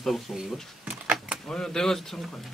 스타벅스 먹는 거야? 아니 내가 진짜 산거 아니야.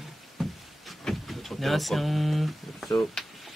저 안녕하세요. 저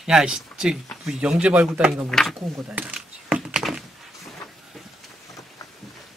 야, 씨, 저기 뭐 영재 발굴 따인가 뭐 찍고 온 거다. 야.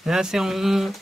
안녕하세요.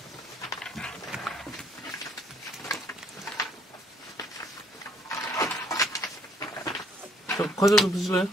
저 과자 좀 드실래요?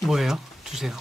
뭐예요? 주세요.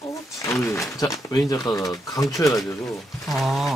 우리 자 메인 작가가 강추해가지고 아.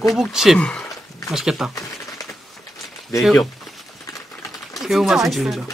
꼬북칩. 맛있겠다. 네겹 새우 맛은 질리죠.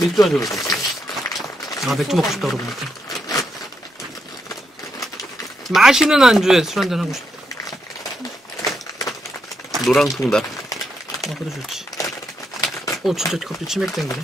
맥주 한 잔을 샀어요. 아, 맥주 먹고 싶다 그러니까. 마시는 안주에 술 한잔 하고 싶다. 노랑 통닭. 어, 그도 좋지. 어, 진짜 갑자기 치맥 땡기네.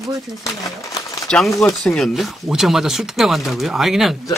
뭘 드실래요? 짱구 같이 생겼는데? 오자마자 술 타령 한다고요? 아, 그냥 자,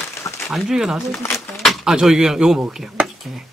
안주가 나왔어. 뭘 드실까요? 아, 저 이거 요거 먹을게요. 네.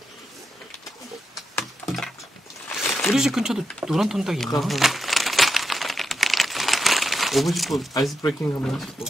우리 집 근처도 노란 통닭이 있나? 5분 10분 아이스 브레이킹 한번 하시고.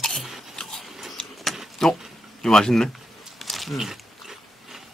어? 이거 맛있네.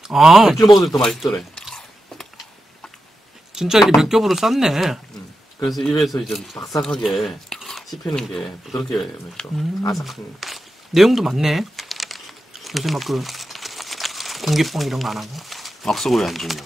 아, 맥주 먹으면 더 맛있더래. 진짜 이게 몇 겹으로 쌌네. 그래서 입에서 이제 박삭하게 씹히는 게 부드럽게 맥주. 음. 아삭한. 내용도 많네. 요새 막 그 공기뻥 이런 거 안 하고. 막서고 왜안 줬냐?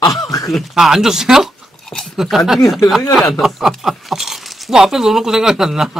아, 그, 아, 안 줬어요? 안게 생각이 안 났어. 뭐 앞에 넣어놓고 생각이 안 나.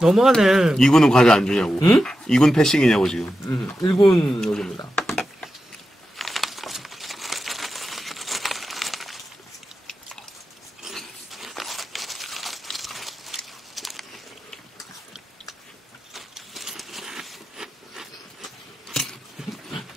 너무하네. 이군은 과자 안 주냐고. 응? 이군 패싱이냐고 지금. 음, 일본 요리입니다.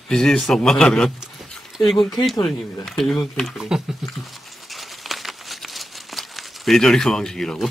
비즈니스석만 하면. 일본 케이터링입니다. 일본 케이터링. 메이저리그 방식이라고.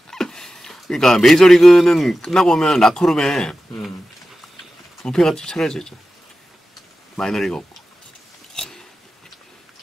그러니까 메이저리그는 끝나고 오면 라커룸에 음. 부페가 좀 차려져 있죠. 마이너리그가 없고.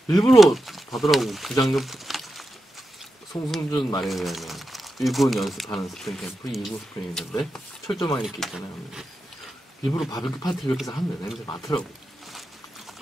일부러 받으라고 부장급 송승준 말에 의하면 일본 연습하는 스프링 캠프 2군 스프링 있는데 철조망 이렇게 있잖아요. 일부러 바베큐 파티를 이렇게 해서 하면 냄새 맡으라고.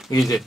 이게 이제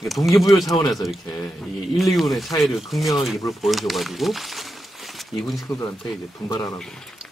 이게 동기부여 차원에서 이렇게 이 1, 2군의 차이를 극명하게 일부러 보여줘가지고 2군 친구들한테 이제 분발하라고.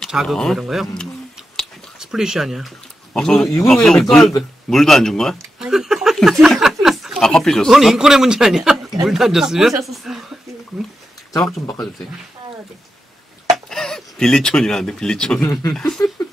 자극 뭐 어? 이런 거요? 음. 스플릿이 아니야. 막서고 이군 막서고 그냥 맥도날드. 물, 물도 안 준 거야? 아니 커피. 아 커피 줬어? 그건 인권의 문제 아니야? 물도 안 줬으면? 보셨었어요. 자막 좀 바꿔주세요. 아 네. 빌리촌이라는데 빌리촌.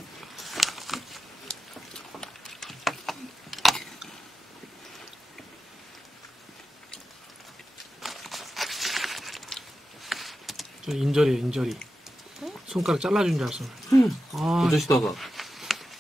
인절이에요, 인절이. 손가락 잘라준 줄 알았어. 아, 어쩌시다가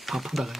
밥하다가요.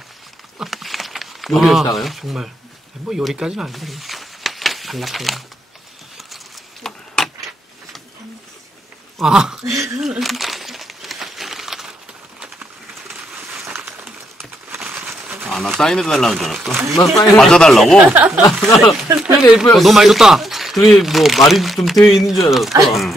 요리하시다가요? 정말. 뭐 요리까지는 아닌데. 간략해요. 아, 아 나 사인해달라는 줄 알았어. 나 사인 맞아달라고? 팬 A프야. 어, 너무 많이 줬다. 둘이 뭐 말이 좀 되어 있는 줄 알았어. 응.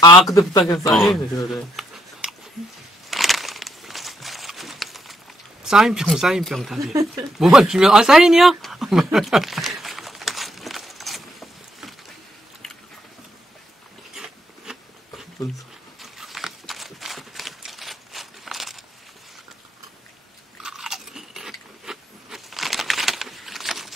아 그때 부탁했어. 어. 네, 그래. 사인병, 사인병 다들. 뭐만 주면, 아, 사인이요?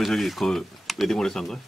어 저기 그 웨딩홀에서 한 거야?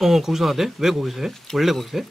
어, 거기서 하대? 왜 거기서 해? 원래 거기서 해?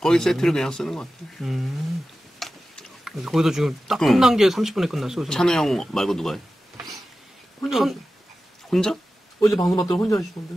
거기 세트를 그냥 쓰는 것 같아. 음. 그래서 거기도 지금 딱 응. 끝난 게 30분에 끝났어. 그래서 찬우 형 말고 누가 해? 혼자 천- 혼자? 어제 방송 봤더니 혼자 하시던데.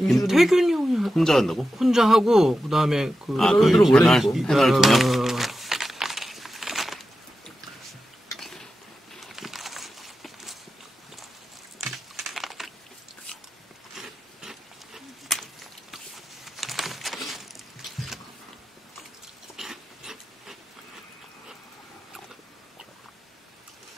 음, 태균이 형이 하- 혼자 한다고? 혼자 하고, 그 다음에 그, 아, 그그 있고. 패널 두 명?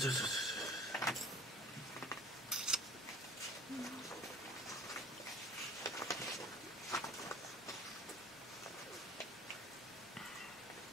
저, 저, 저, 저.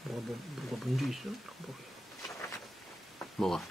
뭐가 뭐, 뭐가 문제 있어? 뭐, 뭐가?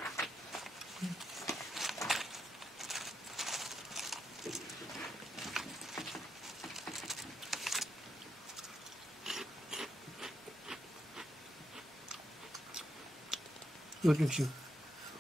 요즘 지금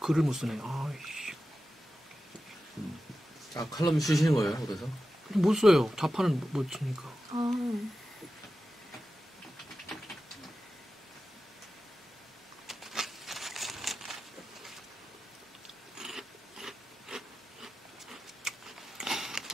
글을 못 쓰네. 아이씨. 아, 칼럼 쉬시는 거예요, 그래서? 못 써요. 자판을 못- 못 치니까. 아,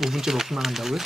오분째 먹기만 한다고요?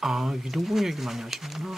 아, 이동국 얘기 많이 하시는구나.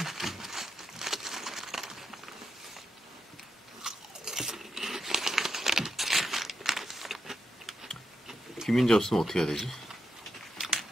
김민재 없으면 어떻게 해야 되지?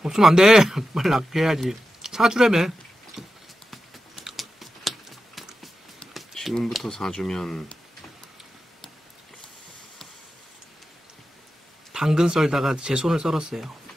없으면 안 돼. 빨리 낫게 해야지. 사주라며. 지금부터 사주면 당근 썰다가 제 손을 썰었어요.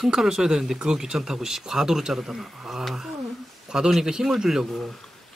큰 칼을 써야 되는데 그거 귀찮다고 씨, 과도로 자르다가 아 과도니까 힘을 주려고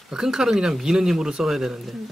큰 칼은 그냥 미는 힘으로 썰어야 되는데 음.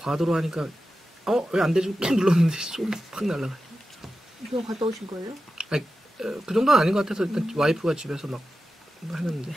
과도로 하니까 어 왜 안 되지 툭 눌렀는데 손팍 날라가. 이거 갔다 오신 거예요? 어, 그 정도는 아닌 것 같아서 일단 와이프가 집에서 막 하는데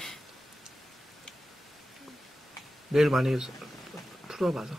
내일 만약에 풀어봐서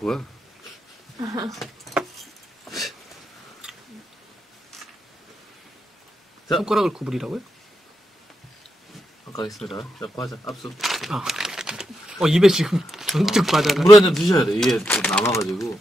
뭐야? 자. 손가락을 구부리라고요? 아까 있습니다. 자, 과자, 압수. 아. 어, 입에 지금 전득 과자가. 물 한 잔 드셔야 돼. 이게 좀 남아가지고.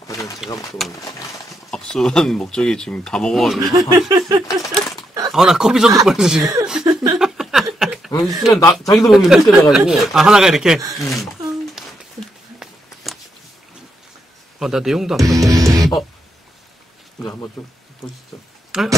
과자는 제가 먹어가지고. 압수한 목적이 지금 다 먹어가지고 아, 나 커피 전득 뻔했어, 지금. 어, 있으면 나, 자기도 모르게 못 때려가지고. 아, 하나가 이렇게. 어, 나 내용도 안 봤네. 어, 이거 한번 좀 보시죠. 아,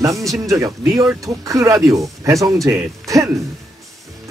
남심저격 real talk 라디오 배성재 10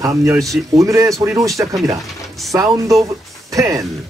밤 10시 오늘의 소리로 시작합니다. sound of 10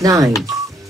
nine,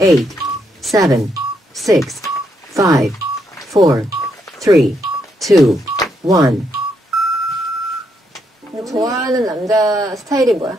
eight, seven, six, five, four, three, two, one. 좋아하는 남자 스타일이 뭐야?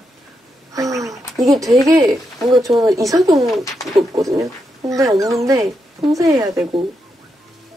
이게 되게 뭔가 저는 이상형이 없거든요. 근데 없는데 섬세해야 되고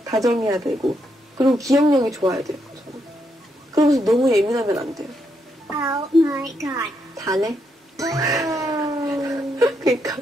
다정해야 되고 그리고 기억력이 좋아야 돼요. 저는. 그러면서 너무 예민하면 안 돼요. Oh my god. 다네. 그러니까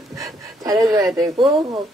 잘해줘야 되고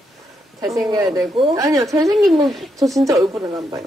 잘생겨야 되고 아니요 잘생긴 건 저 진짜 얼굴은 안 봐요.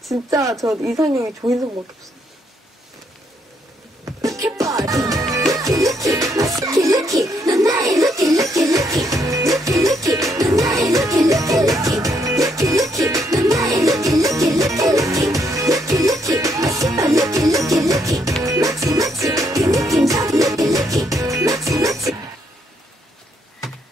진짜 저 이상형이 조인성 밖에 없어요.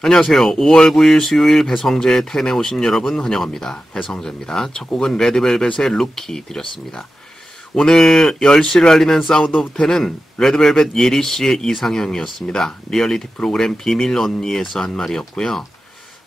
안녕하세요. 5월 9일 수요일 배성재 텐에 오신 여러분 환영합니다. 배성재입니다. 첫 곡은 레드벨벳의 루키 드렸습니다. 오늘 10시를 알리는 sound of ten은 레드벨벳 예리 씨의 이상형이었습니다. 리얼리티 프로그램 비밀 언니에서 한 말이었고요.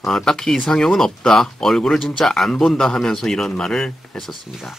어, 딱히 이상형은 없다. 얼굴을 진짜 안 본다 하면서 이런 말을 했었습니다.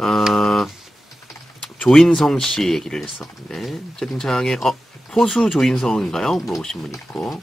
어, 조인성 씨 얘기를 했었는데 채팅창에 어 포수 조인성인가요? 물어보신 분 있고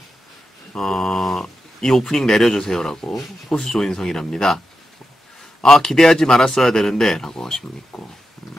어, 이 오프닝 내려주세요라고 포수 조인성이랍니다. 아 기대하지 말았어야 되는데 라고 하신 분 있고 음,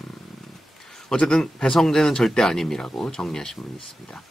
어쨌든 배성재는 절대 아님이라고 정리하신 분이 있습니다.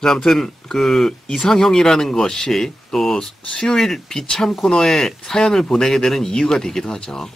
자, 아무튼 그 이상형이라는 것이 또 수요일 비참 코너에 사연을 보내게 되는 이유가 되기도 하죠.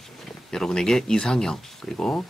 여러분에게 이상형 그리고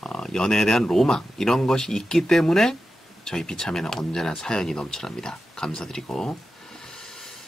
어, 연애에 대한 로망 이런 것이 있기 때문에 저희 비챔에는 언제나 사연이 넘쳐납니다. 감사드리고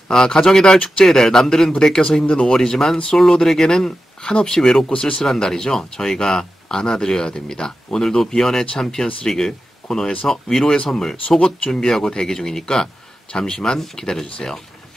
아, 가정의 달, 축제의 달, 남들은 부대껴서 힘든 5월이지만 솔로들에게는 한없이 외롭고 쓸쓸한 달이죠. 저희가 안아드려야 됩니다. 오늘도 비연애 챔피언스 리그 코너에서 위로의 선물, 속옷 준비하고 대기 중이니까 잠시만 기다려주세요.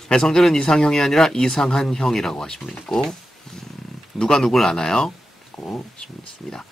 배성재는 이상형이 아니라 이상한 형이라고 하신 분 있고 음, 누가 누굴 아나요? 고 질문 있습니다.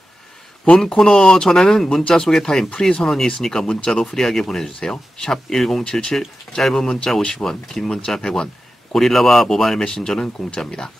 본 코너 전에는 문자 소개 타임 프리 선언이 있으니까 문자도 프리하게 보내주세요. 샵 1077 짧은 문자 50원 긴 문자 100원 고릴라와 모바일 메신저는 공짜입니다.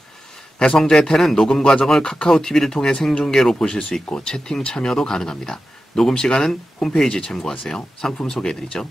배성재 텐은 녹음 과정을 카카오 TV를 통해 생중계로 보실 수 있고 채팅 참여도 가능합니다. 녹음 시간은 홈페이지 참고하세요. 상품 소개해드리죠.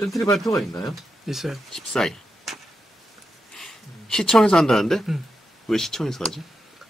엔트리 발표가 있나요? 있어요. 14일. 시청에서 한다는데? 음. 왜 시청에서 하지?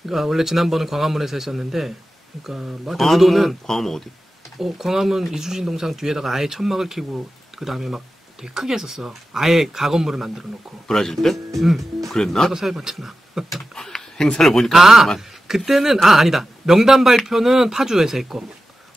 그러니까 원래 지난번은 광화문에서 했었는데, 그러니까 막 광화문, 의도는 광화문 어디? 어, 광화문 이순신 동상 뒤에다가 아예 천막을 치고 그 다음에 막 되게 크게 했었어. 아예 가건물을 만들어 놓고. 브라질 때? 응. 그랬나? 내가 사회봤잖아. 행사를 보니까 아, 아니구만. 그때는 아 아니다. 명단 발표는 파주에서 했고.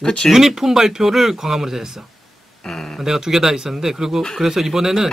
그치. 유니폼 발표를 광화문에서 했어. 음, 내가 두 개 다 있었는데 그리고 그래서 이번에는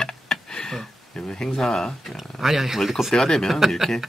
행사 아, 아니 아니. 월드컵 때가 되면 이렇게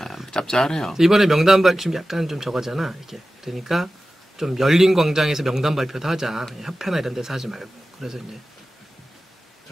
아, 짭짤해요. 이번에 명단 발 지금 약간 좀 저거잖아. 이렇게 그러니까 좀 열린 광장에서 명단 발표도 하자. 협회나 이런 데서 하지 말고. 그래서 이제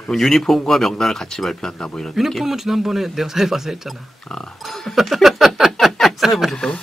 그럼 유니폼과 명단을 같이 발표한다 뭐 이런 느낌? 유니폼은 지난번에 내가 사회 봐서 했잖아. 아, 사회 보셨다고?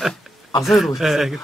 아, 사회 보셨어요? 예, 그-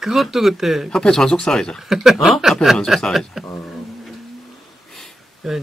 그것도 그때 협회 전속 사회자. 어? 협회 전속 사회자. 어.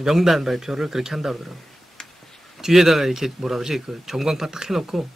명단 발표를 그렇게 한다고 그러더라고. 뒤에다가 이렇게 뭐라 그러지? 그 전광판 딱 해놓고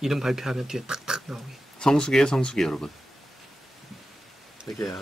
이름 발표하면 뒤에 탁탁 나오게. 성수기의 성수기 여러분. 되게야.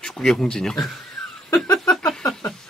축구계 홍진영.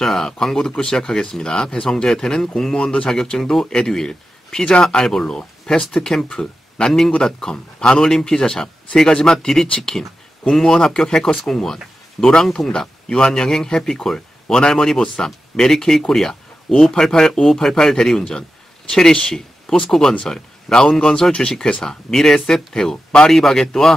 자, 광고 듣고 시작하겠습니다. 배성재 텐은 공무원도 자격증도 에듀윌, 피자 알볼로, 베스트 캠프, 난닝구닷컴, 반올림 피자샵, 세 가지 맛 디디치킨, 공무원 합격 해커스 공무원, 노랑통닭, 유한양행 해피콜, 원할머니 보쌈, 메리케이 코리아, 5588-5588 대리운전, 체리쉬, 포스코건설, 라운건설 주식회사, 미래에셋 대우, 파리바게뜨와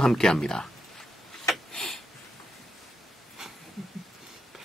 함께합니다.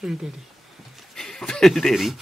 펠데리. 펠데리.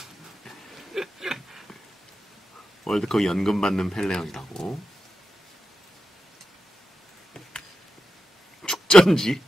월드컵 연금 받는 펠레 형이라고. 축전지.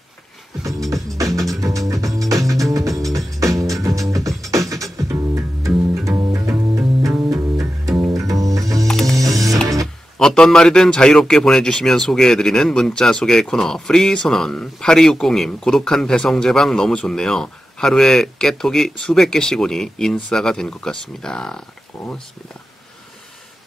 어떤 말이든 자유롭게 보내주시면 소개해드리는 문자 소개 코너 프리 선언 8260님 고독한 배성재방 너무 좋네요. 하루에 깨톡이 수백 개씩 오니 인싸가 된 것 같습니다. 라고 했습니다.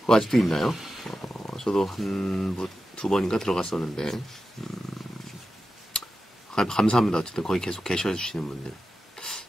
그거 아직도 있나요? 어, 저도 한 두 번인가 들어갔었는데 음, 아, 감사합니다. 어쨌든 거기 계속 계셔주시는 분들.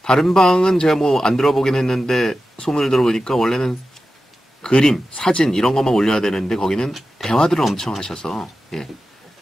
다른 방은 제가 뭐 안 들어보긴 했는데 소문을 들어보니까 원래는 그림, 사진 이런 것만 올려야 되는데 거기는 대화들을 엄청 하셔서 예.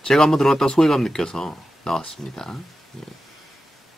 제가 한번 들어갔다 소외감 느껴서 나왔습니다. 예.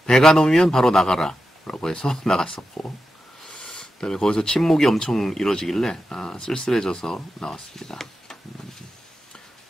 배가 넘으면 바로 나가라 라고 해서 나갔었고 그 다음에 거기서 침묵이 엄청 이루어지길래 아, 쓸쓸해져서 나왔습니다. 음,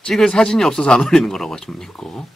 찍을 사진이 없어서 안 올리는 거라고 좀 있고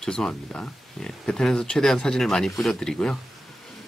죄송합니다. 예. 베텐에서 최대한 사진을 많이 뿌려드리고요.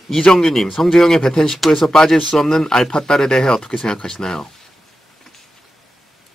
이정규님, 성재형의 베텐 식구에서 빠질 수 없는 알파 딸에 대해 어떻게 생각하시나요?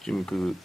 지금 그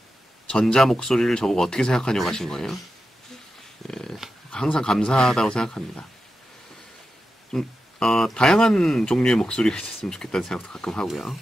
전자 목소리를 저보고 어떻게 생각하냐고 하신 거예요? 예, 항상 감사하다고 생각합니다. 좀, 어, 다양한 종류의 목소리가 있었으면 좋겠다는 생각도 가끔 하고요.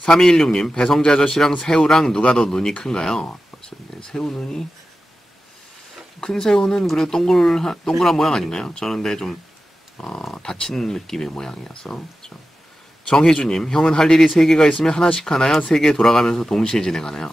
3216님, 배성재 아저씨랑 새우랑 누가 더 눈이 큰가요? 새우 눈이? 큰 새우는 그래도 동글, 동글한 모양 아닌가요? 저는 근데 좀, 어, 다친 느낌의 모양이어서. 그렇죠. 정혜주님, 형은 할 일이 세 개가 있으면 하나씩 하나요? 세 개 돌아가면서 동시에 진행하나요?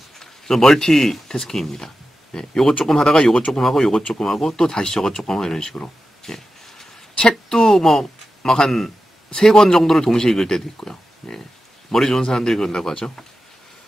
저 멀티 태스킹입니다. 네, 요것 조금 하다가 요것 조금 하고 요것 조금 하고 또 다시 저것 조금 하고 이런 식으로. 예. 책도 뭐 막 한 세 권 정도를 동시에 읽을 때도 있고요. 예. 머리 좋은 사람들이 그런다고 하죠.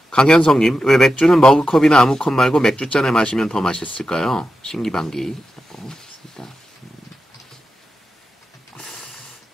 강현성님, 왜 맥주는 머그컵이나 아무 컵 말고 맥주잔에 마시면 더 맛있을까요? 라고 했습니다.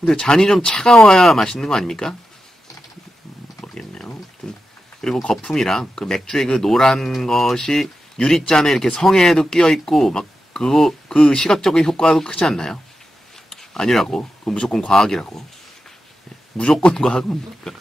근데 잔이 좀 차가워야 맛있는 거 아닙니까? 음, 모르겠네요. 그리고 거품이랑 그 맥주의 그 노란 것이 유리잔에 이렇게 성에도 끼어 있고 막 그거 그 시각적인 효과도 크지 않나요? 아니라고. 그 무조건 과학이라고. 예, 무조건 과학은 뭡니까?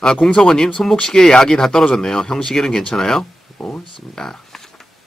아, 공성원님, 손목시계에 약이 다 떨어졌네요. 형시계는 괜찮아요? 오, 있습니다.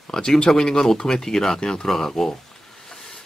어, 지금 차고 있는 건 오토매틱이라 그냥 돌아가고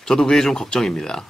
저도 그게 좀 걱정입니다.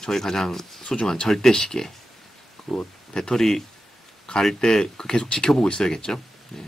저희 가장 소중한 절대 시계. 그 배터리 갈때그 계속 지켜보고 있어야겠죠. 네.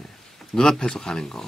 눈앞에서 가는 거.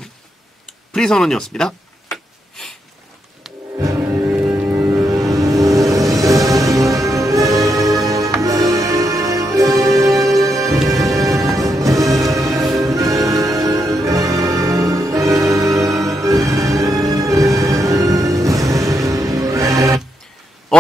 프리선언이었습니다.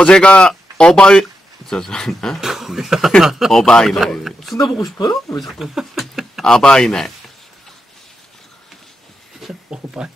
어제가 어바이 저, 저, 어? 어바이 날 순대 보고 싶어요? 왜 자꾸? 아바이 날 어, 봐.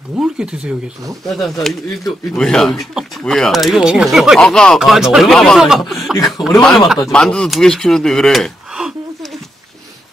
뭘 이렇게 드세요 계속? 자 자자 이거 이거 뭐야 뭐야 자 이거 먹어. 아까 아, 나 오랜만에 봤다. 이거 오랜만에 봤다. 만두도 두개 시키는데 왜 그래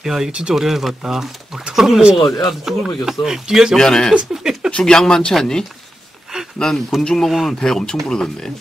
야 이거 진짜 오랜만에 봤다. 막 죽을 먹어가지고 야 죽을 먹였어. 뒤에서 미안해 죽 양 많지 않니? 난 본죽 먹으면 배 엄청 부르던데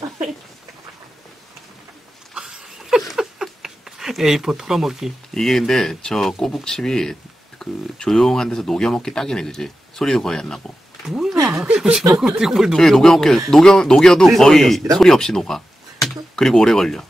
A4 털어먹기. 이게 근데 저 꼬북칩이 그 조용한 데서 녹여 먹기 딱이네 그지 소리도 거의 안 나고 뭐야? 뭘 저기 녹여 녹여 녹여도 거의 프리선언이었습니다. 소리 없이 녹아 그리고 오래 걸려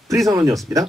프리선언이었습니다.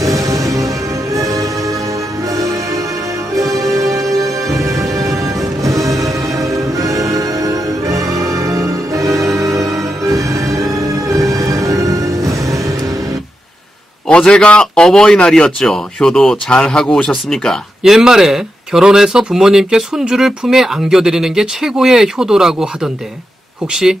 어제가 어버이날이었죠 효도 잘 하고 오셨습니까? 옛말에 결혼해서 부모님께 손주를 품에 안겨드리는 게 최고의 효도라고 하던데 혹시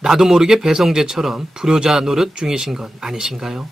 나도 모르게 배성재처럼 불효자 노릇 중이신 건 아니신가요?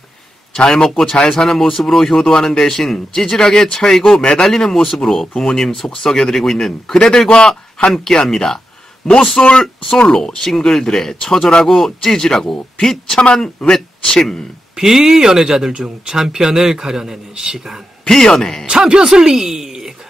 잘 먹고 잘 사는 모습으로 효도하는 대신 찌질하게 차이고 매달리는 모습으로 부모님 속 썩여드리고 있는 그대들과 함께합니다. 모솔 솔로 싱글들의 처절하고 찌질하고 비참한 외침 비연애자들 중 챔피언을 가려내는 시간 비연애 챔피언스 리그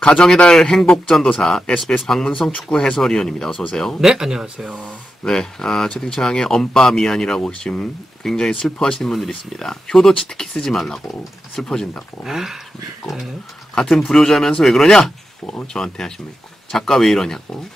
가정의 달 행복전도사 SBS 박문성 축구 해설위원입니다. 어서 오세요. 네 안녕하세요 네, 아, 채팅창에 엄빠 미안이라고 지금 굉장히 슬퍼하시는 분들이 있습니다. 효도 치트키 쓰지 말라고 슬퍼진다고 좀 있고 네. 같은 불효자면서 왜 그러냐? 고 저한테 분 있고 작가 왜 이러냐고.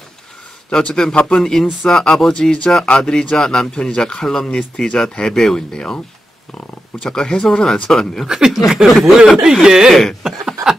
자 어쨌든 바쁜 인싸 아버지이자 아들이자 남편이자 칼럼니스트이자 대배우인데요. 어, 우리 작가 해설은 안 써왔네요. 뭐예요 이게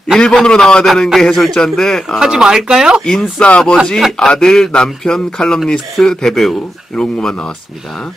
네. 1번으로 나와야 되는 게 해설자인데 아, 하지 말까요? 인싸 아버지, 아들, 남편, 칼럼니스트, 대배우 이런 것만 나왔습니다.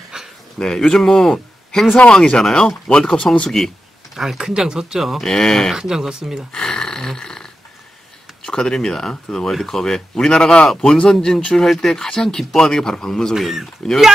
네, 요즘 뭐 행사왕이잖아요. 월드컵 성수기 아 큰 장 섰죠 예. 아, 큰장 섰습니다 축하드립니다. 그 월드컵에 우리나라가 본선 진출할 때 가장 기뻐하는 게 바로 박문성이었는데 왜냐면 네,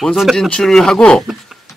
본선 진출을 하고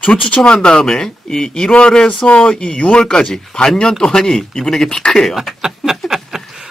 조추첨한 다음에 이 1월에서 이 6월까지 반년 동안이 이분에게 피크예요.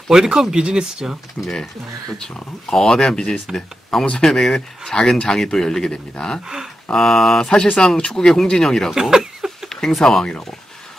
월드컵 비즈니스죠 네, 그렇죠. 거대한 비즈니스인데 박문성에게는 작은 장이 또 열리게 됩니다. 아, 사실상 축구계 홍진영이라고 행사왕이라고.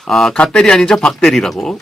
아, 갓대리 아니죠 박대리라고.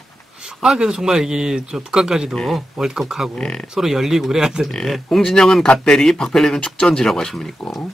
아 그래서 정말 이게 저 북한까지도 월드컵 가고 예. 서로 열리고 그래야 예, 되는데 홍진영은 갓대리, 박펠레는 축전지라고 하신 분 있고.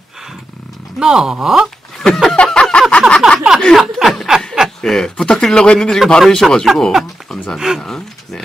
나 예, 부탁드리려고 했는데 지금 바로 해주셔가지고 감사합니다. 네.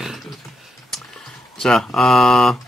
자, 아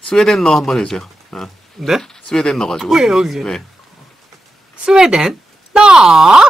스웨덴 너 한번 해주세요. 아, 네? 스웨덴 넣어가지고. 왜요, 그게? 네. 스웨덴 나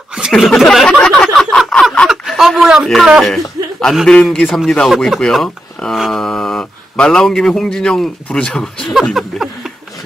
아 뭐야 예, 예. 안 들은 기 삽니다 오고 있고요. 아, 말 나온 김에 홍진영 부르자고 있는데.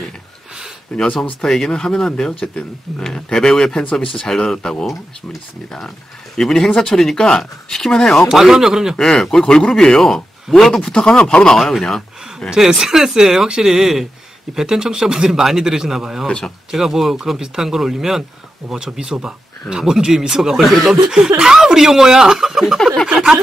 예. 여성 스타 얘기는 하면 안 돼요, 어쨌든. 네. 대배우의 팬 서비스 잘 받았다고 하신 분이 있습니다. 이분이 행사철이니까 시키면 해요. 아 그럼요 그럼요 예, 거의 걸그룹이에요. 뭐라도 부탁하면 바로 나와요, 그냥. 예. 제 SNS에 확실히 이 베텐 청취자분들이 많이 들으시나 봐요. 그렇죠. 제가 뭐 그런 비슷한 걸 올리면 어머 저 미소 봐. 음. 자본주의 미소가 얼굴에 넘. 다 우리 용어야. 다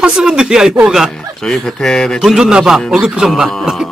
퍼스분들이야 용어가. 네, 저희 베텐의 돈 줬나 봐. 얼굴 표정 봐. 어,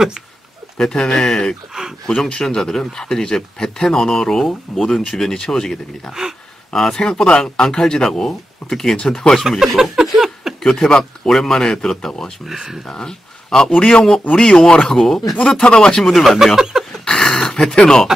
베텐의 고정 출연자들은 다들 이제 베텐 언어로 모든 주변이 채워지게 됩니다. 아, 생각보다 안, 안 칼지다고 듣기 괜찮다고 하신 분 있고 교태박 오랜만에 들었다고 하신 분 있습니다. 아, 우리 용어, 우리 용어라고 뿌듯하다고 하신 분들 많네요. 크, 베테너.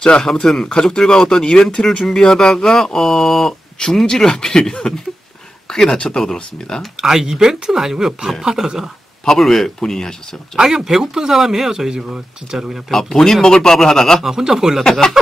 자, 아무튼 가족들과 어떤 이벤트를 준비하다가 어 중지를 하필이면 크게 다쳤다고 들었습니다. 아 이벤트는 아니고요. 네. 밥하다가. 밥을 왜 본인이 하셨어요? 아 그냥 배고픈 사람이 해요 저희 집은 진짜로 그냥. 아, 배고픈 본인 사람. 먹을 밥을 하다가 아 혼자 먹으려다가.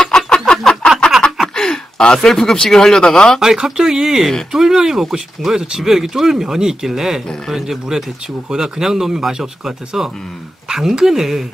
아 셀프 급식을 하려다가 아니 갑자기 네. 쫄면이 먹고 싶은 거예요. 그래서 집에 이렇게 쫄면이 있길래 네. 그걸 이제 물에 데치고 거기다 그냥 넣으면 맛이 없을 것 같아서 음, 당근을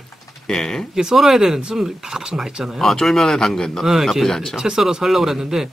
예. 이게 썰어야 되는데 좀 바삭바삭 맛있잖아요. 아 쫄면에 당근 나, 어, 이렇게 나쁘지 않죠. 채 썰어서 하려고 그랬는데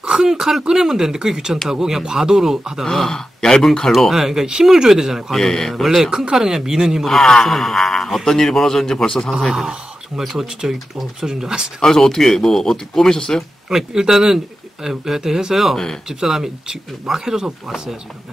큰 칼을 꺼내면 되는데 그게 귀찮다고 음. 그냥 과도로 하다가 얇은 칼로 네, 그러니까 힘을 줘야 되잖아요. 과도는 예, 그렇죠. 원래 큰 칼은 그냥 미는 힘으로 딱 쓰는데 아, 어떤 일이 벌어졌는지 벌써 상상이 되네. 아, 정말 저 진짜 어, 없어진 줄 알았어요. 아, 그래서 어떻게 뭐 어떻게 꼬매셨어요? 아니, 일단은 에, 에, 해서요. 네. 집사람이 지- 막 해줘서 왔어요 지금. 네.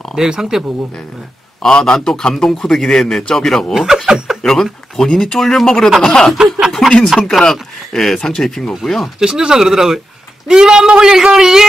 어. 내일 상태 보고. 네네. 네. 아, 난 또 감동 코드 기대했네. 쩝이라고. 여러분, 본인이 쫄면 먹으려다가 본인 손가락 예, 상처 입힌 거고요. 저 신조사 그러더라고요. 니만 먹으려니까 그러지!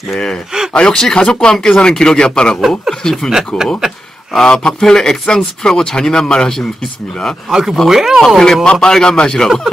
네. 아, 역시 가족과 함께 사는 기러기 아빠라고 하신 분 있고. 아, 박펠레 액상 스프라고 잔인한 말 하시는 분 있습니다. 아, 그 뭐예요? 박펠레 빠, 빨간 맛이라고.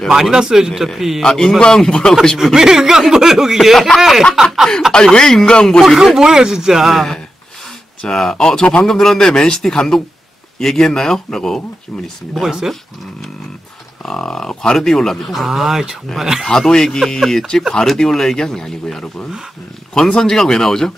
많이 여러분, 났어요, 진짜, 피. 아, 인광보라고 하신 분. 왜 은강보예요, 그게? 아니, 왜 인광보지? 어, 그건 뭐예요, 진짜. 네. 자, 어, 저 방금 들었는데 맨시티 감독 얘기했나요? 라고 질문 있습니다. 뭐가 있어요? 아, 과르디올라입니다. 아, 네, 정말. 과도 얘기했지 과르디올라 얘기한 게 아니고요, 여러분. 음, 권선지가 왜 나오죠?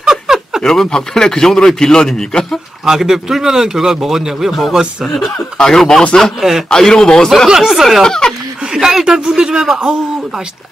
여러분, 박펠레 그 정도로 빌런입니까? 아, 근데 쫄면은 결과 먹었냐고요? 먹었어요. 아, 결국 먹었어요? 네. 아, 이런 거 먹었어요? 먹었어요. 야, 일단 분대 좀 해봐. 어우, 맛있다.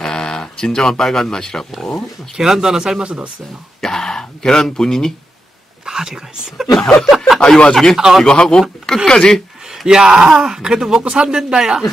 아, 진정한 빨간 맛이라고. 계란도 하나 삶아서 넣었어요. 야, 계란 본인이? 다 제가 했어. 아, 이 와중에? 어. 이거 하고, 끝까지? 야, 그래도 먹고 산댄다, 야.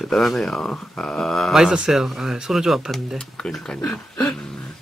대단하네요. 아, 맛있었어요. 아, 손은 좀 아팠는데. 그러니까요. 음,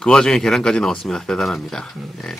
그 와중에 계란까지 넣었습니다. 대단합니다. 네.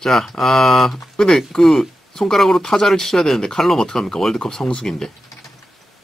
자, 아, 근데 그 손가락으로 타자를 치셔야 되는데 칼럼 어떡합니까? 월드컵 성수기인데.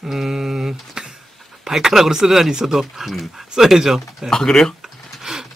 음, 발가락으로 쓰는 한이 있어도 음. 써야죠. 네. 아, 그래요?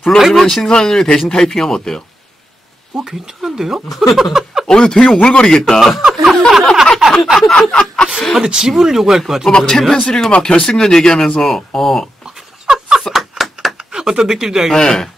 불러주면 아이고. 신선님이 대신 타이핑하면 어때요? 어, 괜찮은데요? 어, 근데 되게 오글거리겠다. 아, 근데 지분을 요구할 것 어, 같은데. 막 그러면? 챔피언스 리그 막 결승전 얘기하면서, 어, 어떤 느낌인지 알겠어. 네.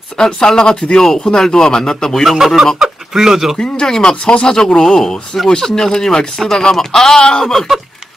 살- 살라가 드디어 호날두와 만났다 뭐 이런 거를 막 불러줘. 굉장히 막 서사적으로 쓰고 신여선이 막 쓰다가 막, 아! 막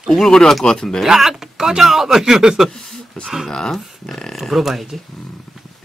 오글거려 할 것 같은데. 야, 꺼져! 막 이러면서. 그렇습니다. 네. 또 물어봐야지.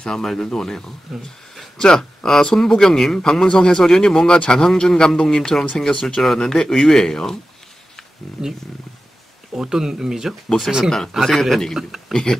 이상한 말들도 오네요. 자, 아, 손보경님, 박문성 해설위원이 뭔가 장항준 감독님처럼 생겼을 줄 알았는데 의외예요. 이- 어떤 의미죠? 못생겼다는, 아, 못생겼다는? 얘기입니다. 예.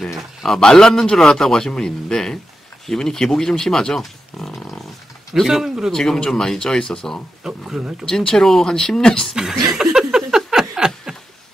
네. 아, 말랐는 줄 알았다고 하신 분 있는데, 이분이 기복이 좀 심하죠. 어, 요새는 지금, 그래도. 지금 뭐- 좀 많이 쪄 있어서. 어, 그러나요? 좀. 찐 채로 한 10년 있습니다.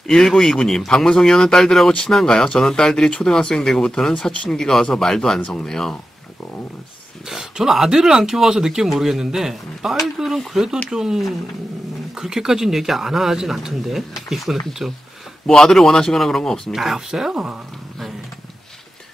1929님, 박문성 의원은 딸들하고 친한가요? 저는 딸들이 초등학생 되고부터는 사춘기가 와서 말도 안 섞네요. 라고 했습니다. 저는 아들을 안 키워서 느낌 모르겠는데, 딸들은 그래도 좀, 음, 그렇게까지는 얘기 안 하진 않던데. 이거는 좀. 뭐 아들을 원하시거나 그런 건 없습니까? 아, 없어요. 네.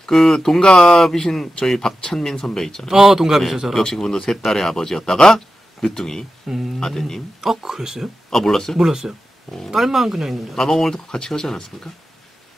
그 동갑이신 저희 박찬민 선배 있잖아요. 어, 동갑이죠, 저랑. 역시 그분도 세 딸의 아버지였다가 늦둥이 음. 아드님. 어, 그랬어요? 아 몰랐어요? 몰랐어요. 오. 딸만 그냥 있는 줄 알았어요. 마마월드 같이 가지 않았습니까?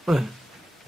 네.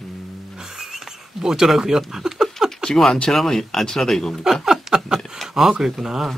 음, 뭐 어쩌라고요? 지금 안 친하면 이- 안 친하다 이겁니까? 네. 아, 그랬구나.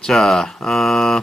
자, 어,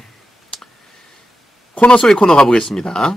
코너 속의 코너 가보겠습니다.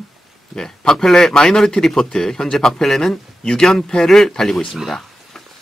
네, 박펠레 Minority Report. 현재 박펠레는 6연패를 달리고 있습니다.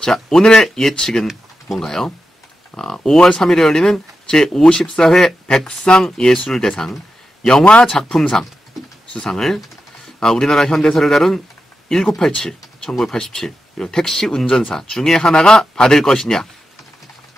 자, 오늘의 예측은 뭔가요? 어, 5월 3일에 열리는 제54회 백상 예술 대상 영화 작품상 수상을 아, 우리나라 현대사를 다룬 1987, 1987 그리고 택시 운전사 중에 하나가 받을 것이냐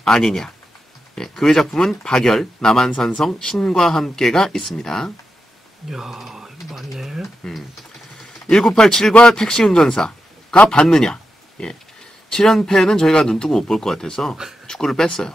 아니냐 예, 그 외 작품은 박열, 남한산성, 신과 함께가 있습니다. 이야, 이거 맞네. 음. 1987과 택시 운전사가 받느냐. 예. 7연패는 저희가 눈뜨고 못 볼 것 같아서 축구를 뺐어요.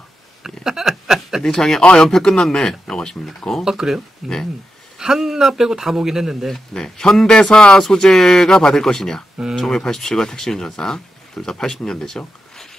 예. 채팅창에 아 연패 끝났네 라고 하시면 있고 아, 그래요? 네. 음. 하나 빼고 다 보긴 했는데. 네. 현대사 소재가 받을 것이냐. 음. 1987과 택시 운전사. 둘 다 80년대죠.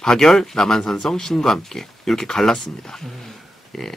박열, 남한산성, 신과 함께. 이렇게 갈랐습니다. 음. 예.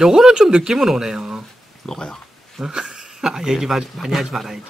요거는 좀 느낌은 오네요. 뭐가요? 아, 얘기 마- 많이 하지 말아야지.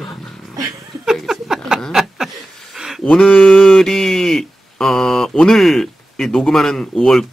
알겠습니다. 오늘이, 어, 오늘 이 녹음하는 5월,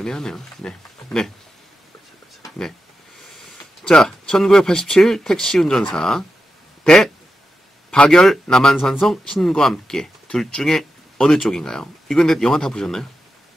애매하네요. 네. 네. 네. 자, 1987 택시 운전사 대 박열, 남한산성, 신과 함께. 둘 중에 어느 쪽인가요? 이건 근데 영화 다 보셨나요?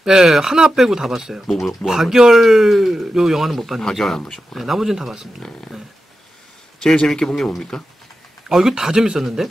네, 하나 빼고 다 봤어요. 뭐, 뭐, 뭐. 박열 요 영화는 못 봤는데. 박열 안 보셨구나. 네, 나머지는 다 봤습니다. 네. 네. 제일 재밌게 본 게 뭡니까? 아, 이거 다 재밌었는데?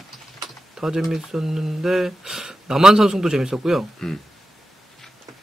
다 재밌었는데, 남한산성도 재밌었고요. 음.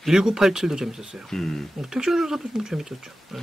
1987도 재밌었어요. 음. 어, 택시 운전사도 좀 재밌었죠. 네.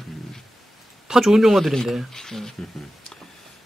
다 좋은 영화들인데. 네.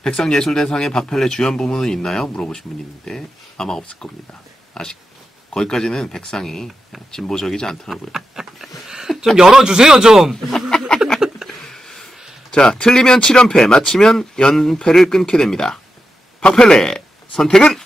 백상예술대상의 박펠레 주연 부문은 있나요? 물어보신 분이 있는데 아마 없을 겁니다. 아직 거기까지는 백상이 진보적이지 않더라고요. 좀 열어주세요, 좀! 자, 틀리면 7연패, 맞히면 연패를 끊게 됩니다. 박펠레 선택은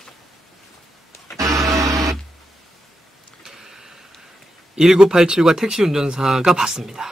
1987과 택시 운전사가 봤습니다.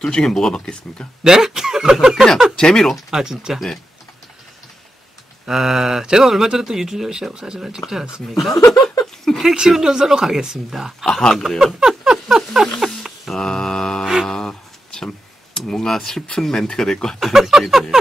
둘 중에 뭐가 받겠습니까? 네? 그냥 재미로. 아, 진짜? 네. 아, 제가 얼마 전에 또 유준열 씨하고 사진을 찍지 않았습니까? 택시 운전사로 가겠습니다. 아, 그래요? 아, 참, 뭔가 슬픈 멘트가 될 것 같다는 느낌이 드네요.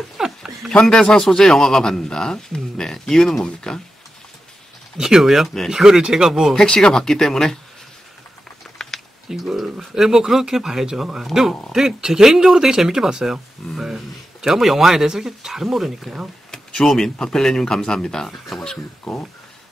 현대사 소재 영화가 받는다. 음. 네. 이유는 뭡니까? 이유요? 네. 이거를 제가 뭐, 택시가 받기 때문에 이걸, 예, 뭐, 그렇게 봐야죠. 아, 근데 어. 되게, 제 개인적으로 되게 재밌게 봤어요. 음. 네. 제가 뭐 영화에 대해서 이렇게 잘은 모르니까요. 주호민, 박펠레님 감사합니다. 라고 하시면 있고,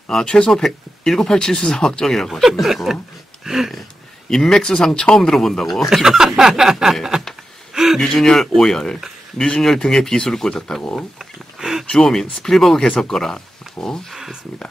아, 최소 100, 1987 수사 확정이라고 하시면 있고, 네. 인맥수상 처음 들어본다고 네. 류준열 오열, 류준열 등에 비수를 꽂았다고, 주호민, 스필버그 개섭거라고 했습니다.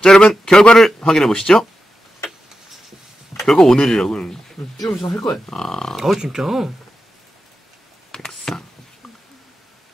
자, 여러분, 결과를 확인해 보시죠. 결과 오늘이라고, 요좀 있으면 할 거예요. 아, 아, 진짜? 백상.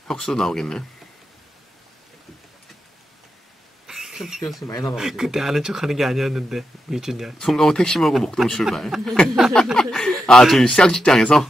혁수 나오겠네. 캠프 기억이 많이 남아가지고. 그때 아는 척 하는 게 아니었는데, 유준열. 송강호 택시 몰고 목동 출발. 아, 저희 시장식장에서?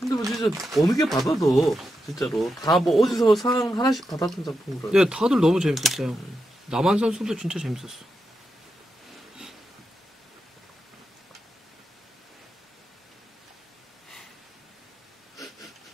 근데 뭐 진짜 어느 게 받아도 진짜로 다 뭐 어디서 상 하나씩 받았던 작품으로. 네, 다들 너무 재밌었어요. 남한산성도 진짜 재밌었어.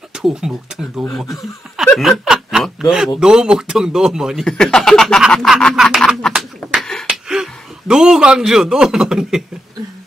no 목동 no money 응? 뭐? 너 뭐? no 목동 no money no 광주 no money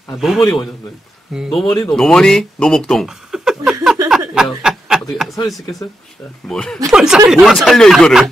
아 no 머리가 오셨네. 음. no 머리 no. no money, no 목동. 야, 어떻게 살릴 수 있겠어요? 자, 뭘, 뭘 살려, 이거를.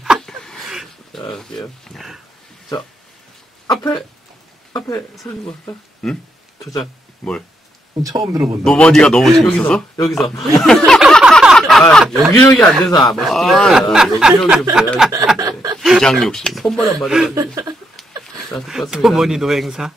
자, 할게요. 자, 앞에 앞에 살리고 할까? 응? 조작. 뭘. 처음 들어본다. 노머니가 너무 여기서 재밌어서? 여기서. 아 연기력이 안 돼서 아, 멋있게 연기력이 좀 돼야지. 주장 욕심. 손만 안 맞아가지고. 자, 똑같습니다. 노머니 노행사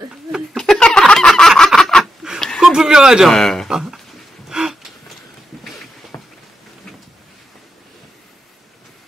그건 분명하죠 네.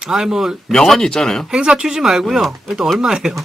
아이 뭐 명언이 있잖아요. 행사 뛰지 말고요 일단 얼마예요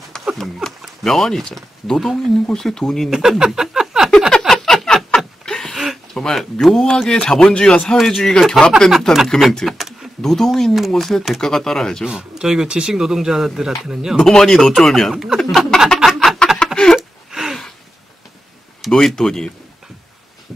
음, 명언이 있잖아요. 노동 있는 곳에 돈이 있는 건 뭡니까? 정말 묘하게 자본주의와 사회주의가 결합된 듯한 그 멘트. 노동이 있는 곳에 대가가 따라야죠. 저희 그 지식 노동자들한테는요 no money no 쫄면. 노잇 돈이.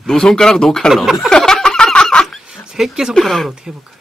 no 손가락 no 칼럼. 새끼 손가락으로 어떻게 해볼까요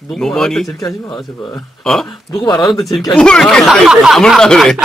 녹음 안 no money? 하는데 재밌게 하지 마, 제발. 어? 녹음 안 하는데 재밌게 하지 뭘 마. 이렇게 담을라 그래.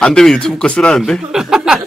안 되면 유튜브 거 쓰라는데?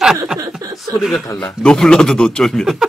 소리가 달라. no blood no 쫄면.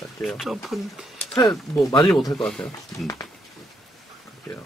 갈게요. 점프는 잘, 뭐, 많이 못할 것 같아요. 음. 갈게요.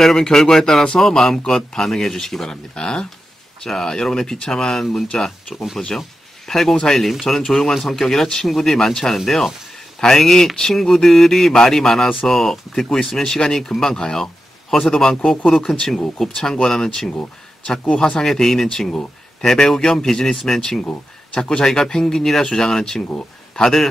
자, 여러분 결과에 따라서 마음껏 반응해 주시기 바랍니다. 자, 여러분의 비참한 문자 조금 보죠. 8041님, 저는 조용한 성격이라 친구들이 많지 않은데요. 다행히 친구들이 말이 많아서 듣고 있으면 시간이 금방 가요. 허세도 많고 코도 큰 친구, 곱창 권하는 친구, 자꾸 화상에 대이는 친구, 대배우 겸 비즈니스맨 친구, 자꾸 자기가 펭귄이라 주장하는 친구, 다들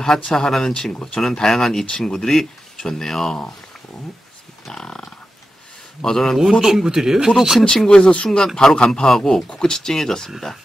하차하라는 친구. 저는 다양한 이 친구들이 좋네요. 오, 어, 저는 뭔 코도, 친구들이에요? 코도 큰 친구에서 순간 바로 간파하고 코끝이 찡해졌습니다.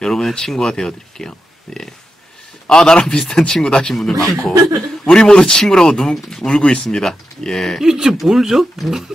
여러분의 친구가 되어드릴게요. 예. 아, 나랑 비슷한 친구다 하신 분들 많고, 우리 모두 친구라고 눈, 울고 있습니다. 예. 이게 뭘 줘? 뭔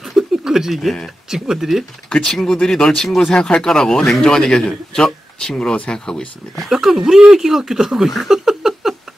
거지 이게? 네. 친구들이? 그 친구들이 널 친구로 생각할까라고 냉정한 얘기 해줘요. 저 친구라고 생각하고 있습니다. 약간 우리 얘기 같기도 하고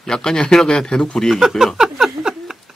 약간이 아니라 그냥 대놓고 우리 얘기고요.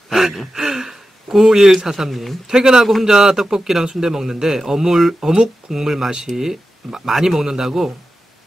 아니요. 9143님 퇴근하고 혼자 떡볶이랑 순대 먹는데 어물 어묵 국물 맛이 마- 많이 먹는다고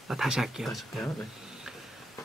아, 다시 할게요. 네.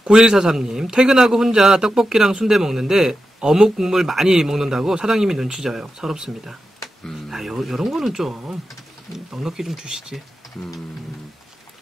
9143님 퇴근하고 혼자 떡볶이랑 순대 먹는데 어묵 국물 많이 먹는다고 사장님이 눈치 줘요. 서럽습니다. 음, 아, 요, 요런 거는 좀 넉넉히 좀 주시지. 음.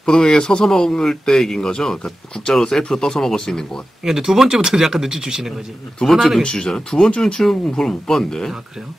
보통 이게 서서 먹을 때 얘기인 거죠? 그러니까 국자로 셀프로 떠서 먹을 수 있는 것. 근데 두 번째부터 약간 눈치 주시는 거지. 두 번째 하나는 눈치 주잖아요. 두 번째 눈치는 별로 못 봤는데. 아, 그래요?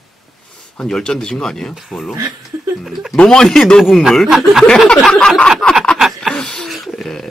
한 열 잔 드신 거 아니에요? 그걸로? 음. 노머니 노국물. 예.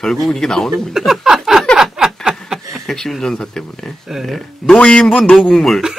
결국은 이게 나오는군요. 택시 운전사 때문에. 네. 예. 노인분 노국물.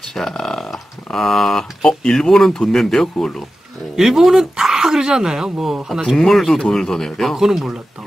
자, 아, 어, 일본은 돈 낸대요, 그걸로. 오. 일본은 다 그러지 않나요? 뭐 하나 국물도 조금 돈을 더 내야 아, 돼요? 그거는 몰랐다.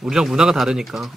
우리랑 문화가 다르니까.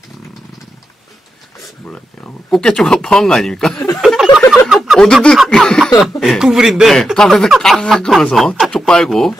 몰랐네요. 꽃게 조각 포함 거 아닙니까? 어드득! 예. 국물인데 네, 까르륵 까르륵 하면서 쪽쪽 빨고.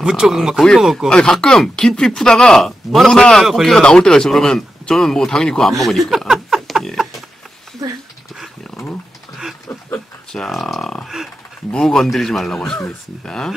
무조건 막 거기에- 큰거 먹고. 아니, 가끔 깊이 푸다가 무나 걸려요, 꽃게가 걸려요. 나올 때가 있어. 그러면 저는 뭐 당연히 그거 안 먹으니까. 예. 그렇군요. 자, 무 건드리지 말라고 분 있습니다.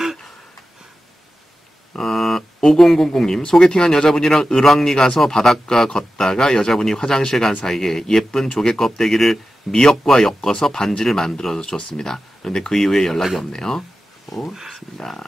어, 5000님, 소개팅한 여자분이랑 을왕리 가서 바닷가 걷다가 여자분이 화장실 간 사이에 예쁜 조개 껍데기를 미역과 엮어서 반지를 만들어서 줬습니다. 그런데 그 이후에 연락이 없네요. 오, 좋습니다.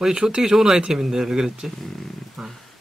어, 이 조- 되게 좋은 아이템인데 왜 그랬지?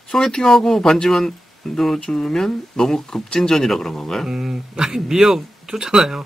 소개팅하고 반지 만들어주면 너무 급진전이라 그런 건가요? 음, 아니, 미역 좋잖아요.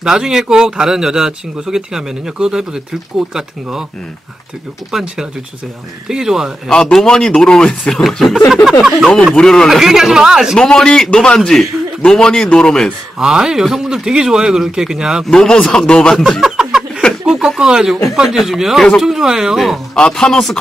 나중에 꼭 다른 여자친구 소개팅 하면은요, 그것도 해보세요. 들꽃 같은 거. 음. 아, 들- 꽃반지 해가지고 주세요. 되게 좋아해요. 아, no money no 로맨스라고 하시면 있어요. 너무 무료로 하려고. 그 얘기하지 마! 노머니 노반지. 노머니 노로맨스. 아니, 여성분들 되게 좋아해요. 그렇게 그냥 no 보석 no 반지. 꼭 꺾어가지고 꽃반지 해주면 계속- 엄청 좋아해요. 네. 아, 타노스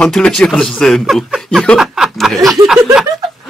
줬어야 된다고. 이거, 네.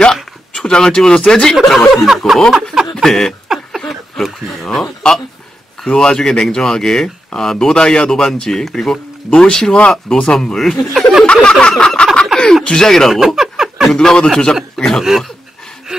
야! 초장을 찍어줬어야지! 라고 하시면 있고. 네. 그렇군요. 아, 그 와중에 냉정하게, 아, no다이아 no반지, 그리고 no실화 no선물. 주작이라고. 이거 누가 봐도 조작이라고.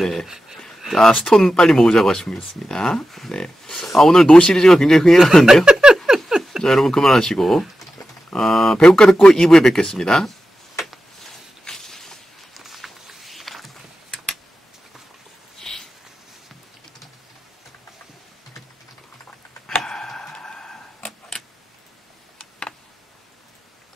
네. 자, stone 빨리 모으자고 하시면 있습니다. 네. 아, 오늘 no 시리즈가 굉장히 흥행하는데요. 자, 여러분 그만하시고. 아, 배우가 듣고 2부에 뵙겠습니다.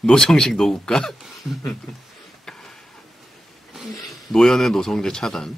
노정식 노국가? 노연의 노성재 차단.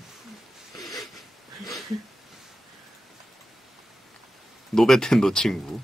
노베텐 노 친구.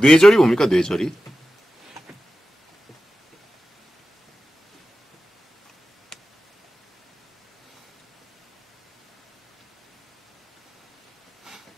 뇌절이 뭡니까, 뇌절이?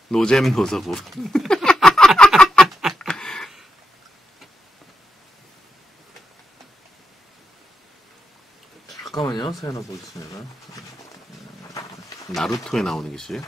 노잼 노서구. 잠깐만요. 사연을 보겠습니다. 나루토에 나오는 기술이요?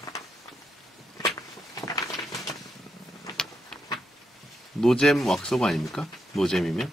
노잼 왁서브 아닙니까? 노잼이면?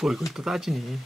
뭐 이걸 또 따지니.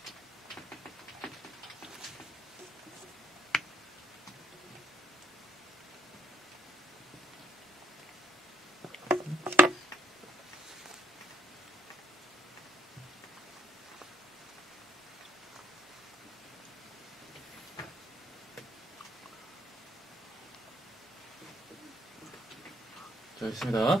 자, 있습니다.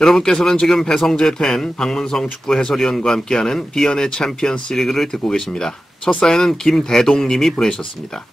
여러분께서는 지금 배성재 텐 박문성 축구 해설위원과 함께하는 비연의 챔피언스 리그를 듣고 계십니다. 첫 사연은 김대동님이 보내셨습니다.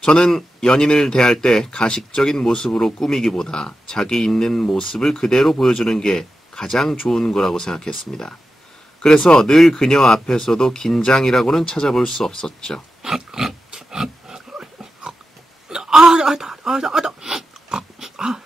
저는 연인을 대할 때 가식적인 모습으로 꾸미기보다 자기 있는 모습을 그대로 보여주는 게 가장 좋은 거라고 생각했습니다. 그래서 늘 그녀 앞에서도 긴장이라고는 찾아볼 수 없었죠. 아, 아, 나, 아, 나, 아, 나. 아.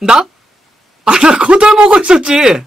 나? 아, 나 코털 보고 있었지.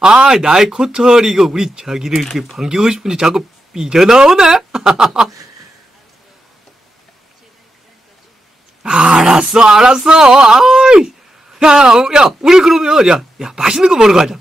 아, 나의 코털 이거 우리 자기를 이렇게 반기고 싶은지 자꾸 삐져나오네. 알았어, 알았어. 아이. 야, 야, 우리 그러면 야, 야, 맛있는 거 먹으러 가자.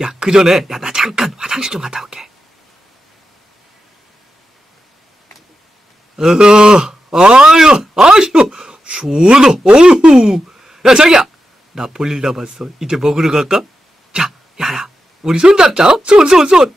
야, 그 전에 야, 나 잠깐 화장실 좀 갔다 올게. 어, 아유, 아유, 시원해, 어휴. 야, 자기야, 나 볼일 남았어. 이제 먹으러 갈까? 자, 야, 야, 우리 손 잡자. 손, 손, 손.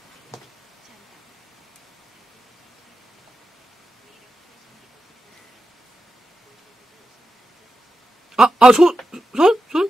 아, 아, 손, 손, 손?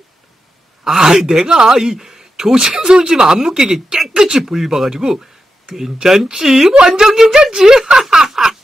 아, 내가 이 조심손심 안 묶이게 깨끗이 볼일 봐가지고 괜찮지, 완전 괜찮지.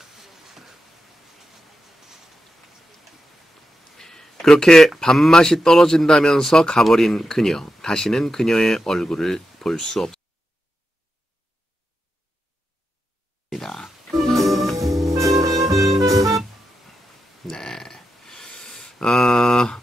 그렇게 밥맛이 떨어진다면서 가버린 그녀. 다시는 그녀의 얼굴을 볼 수 없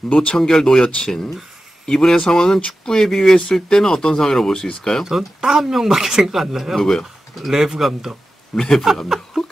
no청결 no여친. 이분의 상황은 축구에 비유했을 때는 어떤 상황이라고 볼 수 있을까요? 전 딱 한 명밖에 생각 안 나요. 누구요? 레브 감독. 레브 감독.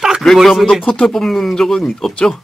딱 레브 감독 코털 뽑는 적은 없죠?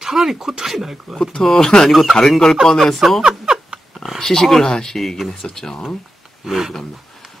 차라리 코털이 날 것 같아. 코털은 아니고 다른 걸 꺼내서 아, 시식을 하시긴 했었죠. 레브 감독.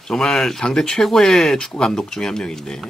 정말 당대 최고의 축구 감독 중에 한 명인데. 예,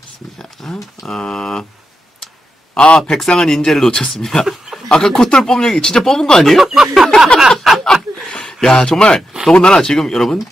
맞습니다. 아, 아, 백상한 인재를 놓쳤습니다. 아까 코털 뽑는 게 진짜 뽑은 거 아니에요? 야, 정말, 더군다나 지금 여러분,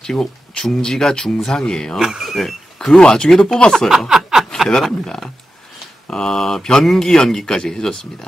지금 중지가 중상이에요. 네, 그 와중에도 뽑았어요. 대단합니다. 어, 변기 연기까지 해줬습니다.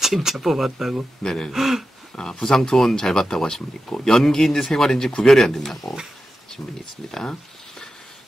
진짜 뽑았다고. 네네. 아, 부상투혼 잘 봤다고 하신 분 있고, 연기인지 생활인지 구별이 안 된다고 하신 분이 있습니다.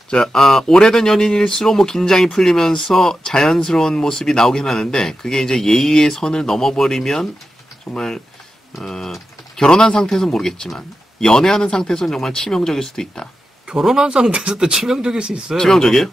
자, 아, 오래된 연인일수록 뭐 긴장이 풀리면서 자연스러운 모습이 나오긴 하는데, 그게 이제 예의의 선을 넘어버리면, 정말, 어, 결혼한 상태에서는 모르겠지만, 연애하는 상태에서는 정말 치명적일 수도 있다. 결혼한 상태에서도 치명적일 수 있어요. 치명적이에요?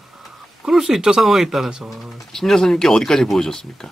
그럴 수 있죠, 상황에 따라서. 신 여사님께 어디까지 보여줬습니까?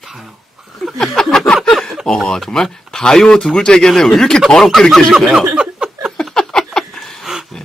다요. 어, 정말, 다요 두 글자에게는 왜 이렇게 더럽게 느껴질까요? 네.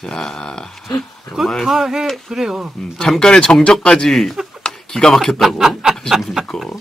자, 해, 그래요. 음, 잠깐의 정적까지 기가 막혔다고 하신 분 있고,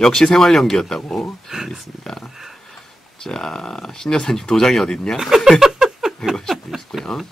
역시 생활 연기였다고 있습니다. 자, 신 여사님 도장이 어딨냐? 이거 하신 분 있고요.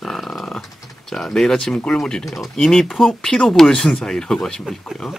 아, 자, 내일 아침 꿀물이래요. 이미 포- 피도 보여준 사이라고 하신 분 있고요.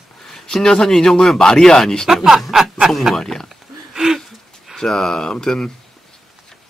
신 여사님 이 정도면 마리아 아니시냐고. 성모 마리아. 자, 아무튼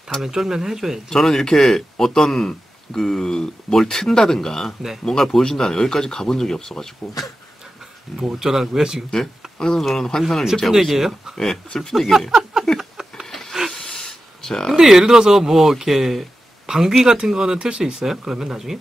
다음엔 쫄면 해줘야지. 저는 이렇게 어떤 그 뭘 튼다든가 네. 뭔가를 보여준다는 여기까지 가본 적이 없어가지고 뭐 어쩌라고요, 지금? 네? 항상 저는 환상을 슬픈 얘기예요? 있습니다. 네, 슬픈 얘기예요. 자, 근데 예를 들어서 뭐, 이렇게, 방귀 같은 거는 틀 수 있어요? 그러면 나중에?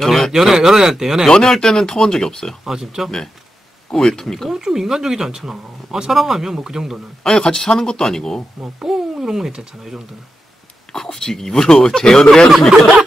연애, 연애, 저- 연애할 때, 연애. 연애할 때는 터본 적이 없어요. 아, 진짜? 네. 그거 왜 틉니까? 어, 좀 인간적이지 않잖아. 아, 사랑하면 뭐 그 정도는. 아니 같이 사는 것도 아니고 뭐, 뽕, 이런 거 괜찮잖아, 이 정도는. 그 굳이 입으로 재현을 해야 됩니까?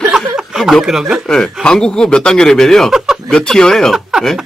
그 몇, 그런가? 네, 방구 그거 몇 단계 레벨이에요? 몇 tier예요? 네?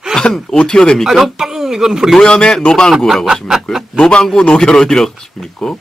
한 5 tier 됩니까? 아, 너 빵! 이건 모르겠어. no연애 no방구라고 하시면 있고요. no방구 no결혼이라고 하시면 있고.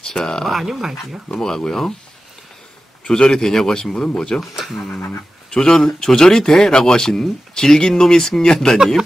자, 아, 아니면 말이야. 넘어가고요. 조절이 되냐고 하신 분은 뭐죠? 음, 조절, 조절이 돼? 라고 하신 질긴 놈이 승리한다님.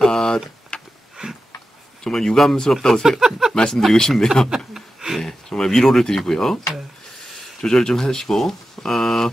아, 정말 유감스럽다고 세- 말씀드리고 싶네요. 네, 정말 위로를 드리고요. 네. 조절 좀 하시고, 어,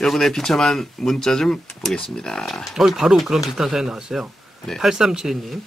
여러분의 비참한 문자 좀 보겠습니다. 어, 바로 그런 비슷한 사연 나왔어요. 네. 8372님.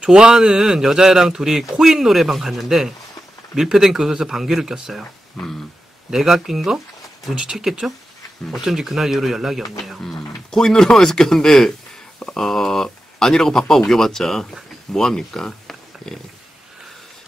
좋아하는 여자애랑 둘이 코인 노래방 갔는데 밀폐된 그곳에서 방귀를 꼈어요. 음, 내가 낀 거 눈치챘겠죠? 어쩐지 그날 이후로 연락이 없네요. 음. 코인 노래방에서 꼈는데 어 아니라고 박박 우겨봤자 뭐 합니까? 예.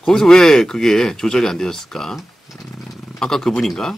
거기서 왜 그게 조절이 안 되셨을까? 음, 아까 그분인가?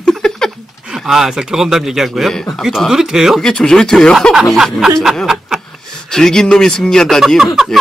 아, 그래서 경험담 얘기한 거예요? 예, 그게 아까 조절이 돼요? 그게 조절이 돼요? 물어보신 분 있잖아요. 질긴 놈이 승리한다님. 예.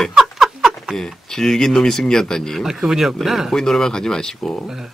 예. 질긴 놈이 승리한다님. 아, 그분이었구나. 네, 코인 노래방 가지 마시고. 네.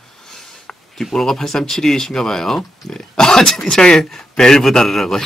뒷번호가 8372이신가 봐요. 네. 아, 채팅창에 벨브다르라고.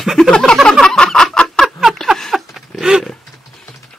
네.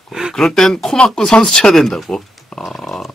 그- 그럴 땐 코 막고 선수 쳐야 된다고. 어, 야,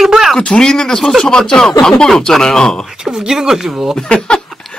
이거 뭐야! 그 둘이 있는데 선수 쳐봤자 방법이 없잖아요. 웃기는 거지, 뭐.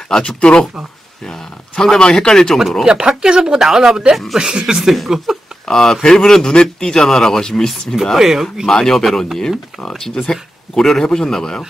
아, 죽도록? 어. 야, 상대방이 헷갈릴 정도로. 야, 밖에서 보고 나가나 본데? 이럴 수도 있고. 아, 벨브는 눈에 띄잖아라고 하신 분 있습니다. 누구예요, 그게? 마녀배로님. 아, 진짜 생- 고려를 해보셨나봐요.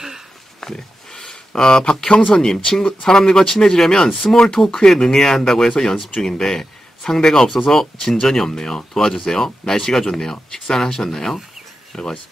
네. 아, 박형선님, 친구, 사람들과 친해지려면 small talk에 능해야 한다고 해서 연습 중인데, 상대가 없어서 진전이 없네요. 도와주세요. 날씨가 좋네요. 식사는 하셨나요? 라고 하셨습니다.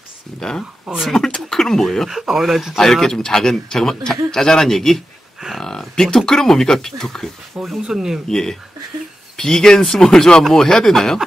어, 네. small talk는 뭐예요? 어, 나 진짜. 아, 이렇게 좀 작은, 자그마, 자, 짜잘한 얘기? 아, big talk는 뭡니까, big talk? 어, 형수님. 예. big and small 조합 뭐 해야 되나요?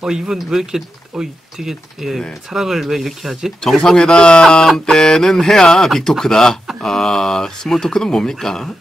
어, 이분 왜 이렇게, 어, 이- 되게, 예, 네. 사랑을 왜 이렇게 하지? 정상회담 때는 해야 big talk다. 아, small talk는 뭡니까?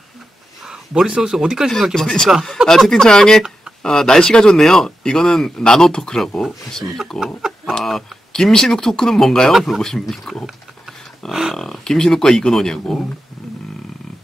머릿속에서 어디까지 생각해 봤을까? 아, 채팅창에, 아, 날씨가 좋네요. 이거는 nano talk라고 하시면 있고, 아, 김신욱 talk는 뭔가요? 있고, 아, 김신욱과 이근호냐고. 음,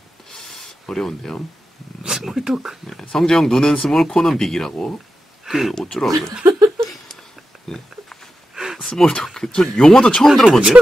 어려운데요. small talk. 네, 성재형 눈은 small, 코는 big이라고. 그, 어쩌라고요. 네. small talk. 저 용어도 처음 들어본데요?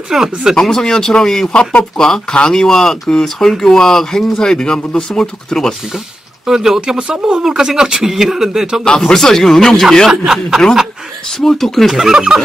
의원처럼 이 화법과 강의와 그 설교와 행사에 능한 분도 small talk 들어봤습니까? 근데 어떻게 한번 써먹어볼까 생각 중이긴 하는데, 처음 아, 들어봤어요. 벌써 지금 응용 중이에요? 여러분, small talk를 잘해야 됩니다.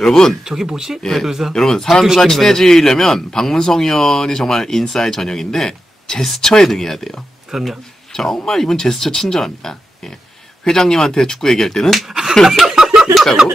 여러분, 저게 뭐지? 예, 네, 그래서 여러분, 사람들과. 친해지려면 박문성 의원이 정말 인싸의 전형인데, 제스처에 능해야 돼요. 그럼요. 정말 이분 제스처 친절합니다. 예. 회장님한테 축구 얘기할 때는 하고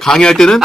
강의할 때는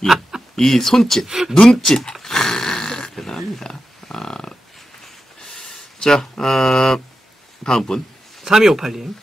이, 이 손짓, 눈짓 하, 대단합니다. 아, 자, 아, 다음 분. 3258님.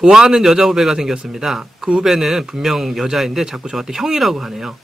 좋아하는 여자 후배가 생겼습니다. 그 후배는 분명 여자인데 자꾸 저한테 형이라고 하네요.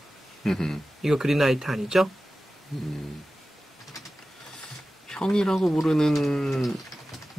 이거 그린라이트 아니죠? 형이라고 부르는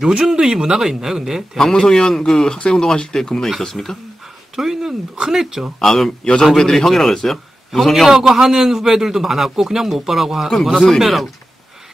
요즘도 이 문화가 있나요, 근데? 대학에? 박문성 의원 그 학생 운동 하실 때 그 문화 있었습니까? 저희는 흔했죠. 아 그럼 여자 후배들이 그랬죠. 형이라고 형? 형이라고 하는 후배들도 많았고 그냥 뭐 오빠라고 하- 하거나 무슨 선배라고.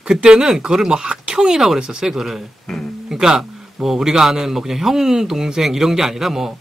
그때는 그거를 뭐 학형이라고 그랬었어요, 그거를. 음. 그러니까 뭐 우리가 아는 뭐 그냥 형 동생 이런 게 아니라 뭐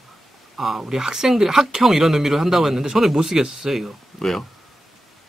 아, 우리 학생들이 학형 이런 의미로 한다고 했는데 저는 못 쓰겠었어요, 이거. 왜요?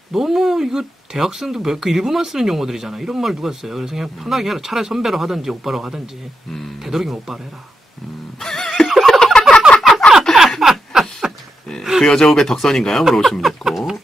너무 이거 대학생도 뭐- 그 일부만 쓰는 용어들이잖아. 이런 말 누가 써요? 그래서 그냥 편하게 해라. 차라리 선배로 하든지 오빠로 하든지. 음. 되도록이면 오빠로 해라. 예, 그 여자 후배 덕선인가요? 물어보신 분 있고.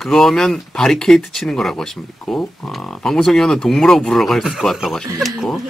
그거면 바리케이트 치는 거라고 분 있고, 어, 박문성 의원은 동물하고 부르라고 했을 것 같다고 분 있고,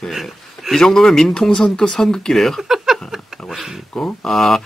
네. 이 정도면 민통선급 선긋기래요. 아, 라고 있고, 아,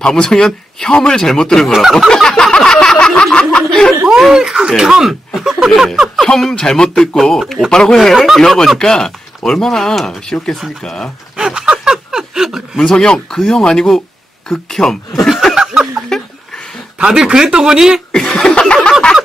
박문성 의원 혐을 잘못 들은 거라고. 예, 혐! 예, 혐 잘못 듣고 오빠라고 해 이런 거니까 얼마나 쉬웠겠습니까? 예. 문성형 그 형 아니고 극혐. 다들 그랬던 거니?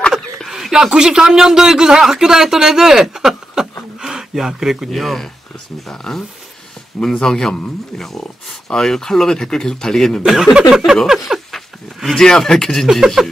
야, 93년도에 그 사- 학교 다녔던 애들! 야, 그랬군요. 예, 그렇습니다. 문성혐이라고. 아, 이거 칼럼에 댓글 계속 달리겠는데요? 이거. 예, 이제야 밝혀진 진실.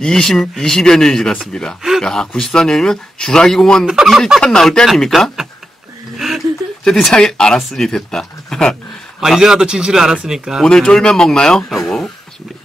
20, 20여 년이 지났습니다. 야, 94년이면 주라기 공원 1탄 나올 때 아닙니까? 채팅창에 알았으니 됐다. 아, 이제라도 진실을 알았으니까. 오늘 네. 쫄면 먹나요? 라고 하십니다.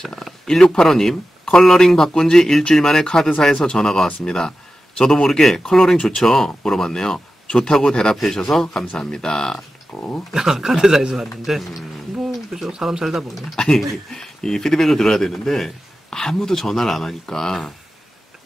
자, 1685님. 컬러링 바꾼 지 일주일 만에 카드사에서 전화가 왔습니다. 저도 모르게 컬러링 좋죠? 물어봤네요. 좋다고 대답해 주셔서 감사합니다. 카드사에서 왔는데. 음. 뭐, 그죠. 사람 살다 보면. 아니, 이 피드백을 들어야 되는데, 아무도 전화를 안 하니까,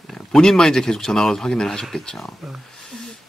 예, 본인만 이제 계속 전화 와서 확인을 하셨겠죠.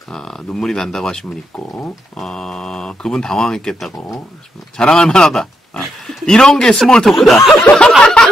아, 눈물이 난다고 하신 분 있고, 어, 그분 당황했겠다고. 자랑할 만하다. 아, 이런 게 small talk다.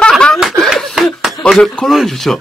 어, 저 컬러링 좋죠?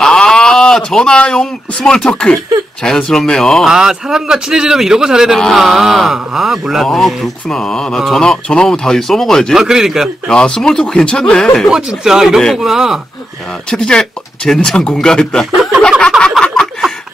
아, 전화용 small talk. 자연스럽네요. 아, 사람과 친해지려면 이런 거 잘해야 되는구나. 아, 몰랐네. 아, 그렇구나. 나 어. 전화, 전화 오면 다 써먹어야지. 아, 그러니까요. 야, small talk 괜찮네. 어, 진짜, 이런 네. 거구나. 야, 채팅창에 어, 젠장 공감했다.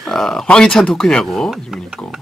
아, 황희찬 talk냐고, 있고.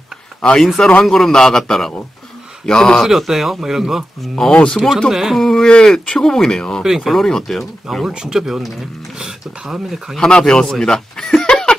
아, 인싸로 한 걸음 나아갔다라고. 야, 그 목소리 어때요? 막 이런 거. 음, 어, small 괜찮네. talk의 최고봉이네요. 그러니까요. 컬러링 어때요? 아, 오늘 진짜 배웠네. 또 다음에 강의. 하나 좀 배웠습니다.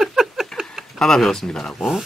하나 배웠습니다라고.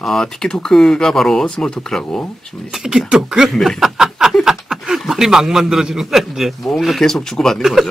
아, 티키talk가 바로 small talk라고 있습니다. 티키talk? 네. 말이 막 만들어지는구나, 이제. 뭔가 계속 주고받는 거죠.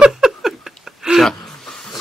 자,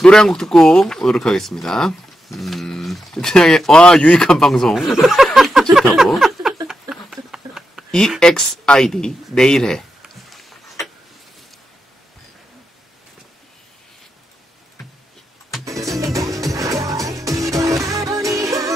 노래 한 곡 듣고 오도록 하겠습니다. 음, 그냥, 와, 유익한 방송. 좋다고. EXID, 내일 해.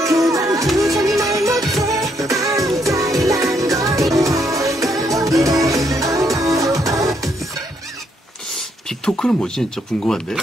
그만두지 말 못해 아무 짜리만 big talk는 뭐지, 진짜 궁금한데?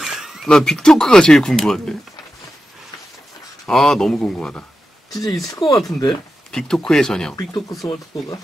난 big talk가 제일 궁금한데. 아, 너무 궁금하다. 진짜 있을 것 같은데? big talk의 전형. big talk small talk가?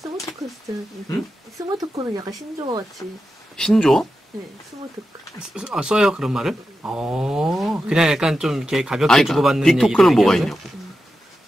small talk 진짜 응? small talk는 약간 신조어 같이 신조? 네 small talk 쓰- 아, 써요, 그런 말을? 어, 그냥 약간 좀 이렇게 가볍게 아니, 주고받는 big talk는 뭐가 있냐고.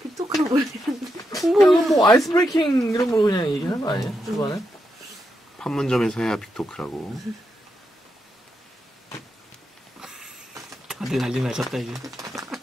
big talk는 모르겠는데 그거 뭐 ice breaking 이런 걸 그냥 얘기하는 거 아니야? 초반에? 판문점에서 해야 빅토크라고. 다들 난리 나셨다, 이제.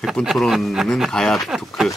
백분 토론은 가야 빅토크.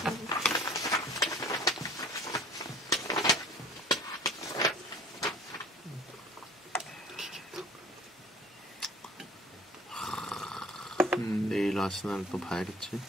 음, 내일 아스날 또 봐야겠지.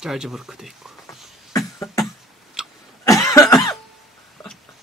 짤즈부르크도 있고.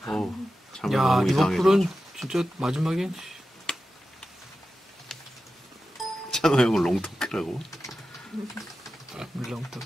어우, 야, 너무. 리버풀은 진짜 마지막에 찬호 형은 long talk라고. 물렁떡.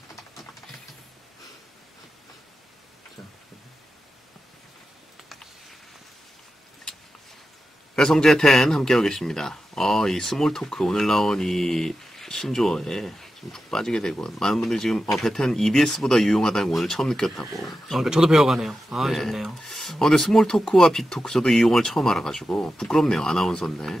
배성재 텐 함께하고 계십니다. 어, 이 small talk 오늘 나온 이 신조어에 지금 푹 빠지게 되고 많은 분들이 지금 어, 배텐 EBS보다 유용하다는 거 오늘 처음 느꼈다고. 아, 그러니까 저도 배워가네요. 아, 네. 좋네요. 어, 근데 small talk와 big talk 저도 이 용어를 처음 알아가지고 부끄럽네요. 아나운서인데.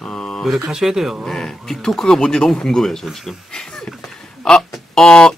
어, 노력하셔야 돼요. 네, big talk가 뭔지 너무 궁금해요. 전 지금. 아, 어,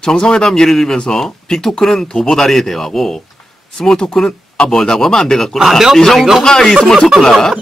정상회담 예를 들면서 big talk는 도보다리의 대화고 small talk는 아 멀다고 하면 안 되겠구나. 안 되겠구나, 이 정도가 이 small talk다.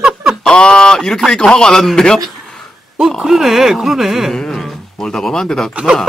아 이렇게 되니까 화가 안 왔는데요. 어, 그러네, 그러네. 네, 멀다고 하면 안 되겠구나.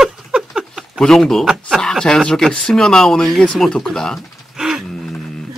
그 정도 싹 자연스럽게 스며 나오는 게 small talk다. 음,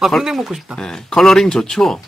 아, 컬- 콩냉 먹고 싶다. 네, 컬러링 좋죠.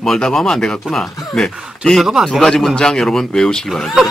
멀다고 하면 안 되겠구나. 네. 이 두 가지. 문장 여러분 외우시기 바랍니다.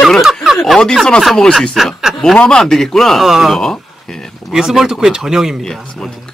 이거는 어디서나 써먹을 수 있어요. 멀다고 하면 안 되겠구나. 어. 이거. 예, 이게 안 small talk의. 전형입니다. 예, small talk.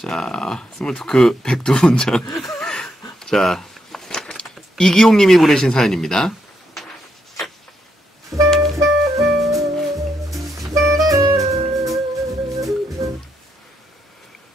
자, small talk 102 문장. 자, 이기용 님이 보내신 사연입니다.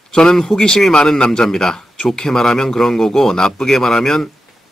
저는 호기심이 많은 남자입니다. 좋게 말하면 그런 거고 나쁘게 말하면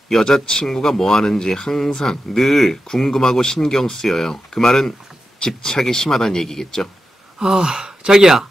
여자친구가 뭐 하는지 항상 늘 궁금하고 신경 쓰여요. 그 말은 집착이 심하다는 얘기겠죠. 아, 자기야.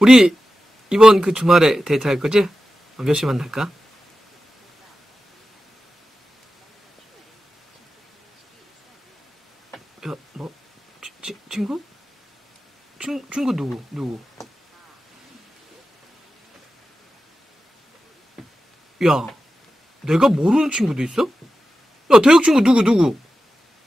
우리 이번 그 주말에 데이트할 거지? 어, 몇시 만날까? 야, 뭐, 치, 치, 친구? 친, 친구 누구? 누구? 야, 내가 모르는 친구도 있어? 야, 대학 친구 누구, 누구?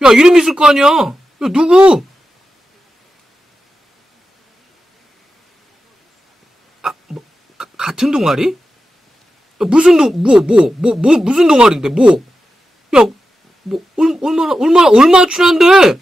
야, 이름 있을 거 아니야? 야, 누구? 아, 뭐, 가- 같은 동아리? 야, 무슨 동, 뭐, 뭐, 뭐, 뭐, 무슨 동아리인데, 뭐? 야, 뭐, 얼, 얼마나, 얼마나, 얼마나 친한데?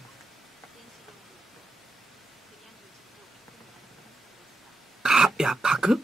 가, 야, 가끔?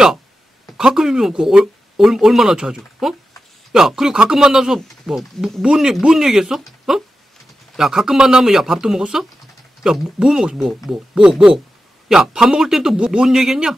야, 가끔이면 그, 얼, 얼, 얼마나 자주, 어? 야, 그리고 가끔 만나서, 뭐, 뭐, 뭔, 얘- 뭔 얘기했어? 어? 야, 가끔 만나면, 야, 밥도 먹었어? 야, 뭐, 뭐 먹었어? 뭐, 뭐, 뭐, 뭐? 야, 밥 먹을 땐 또 뭐, 뭔 얘기했냐?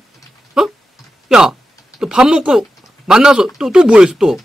어? 야, 너 밥 먹고 만나서 또, 또 뭐 했어, 또?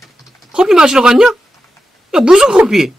커피 마시러 갔냐? 야, 무슨 커피?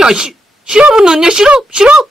야, 시, 시럽은 넣었냐? 시럽? 시럽?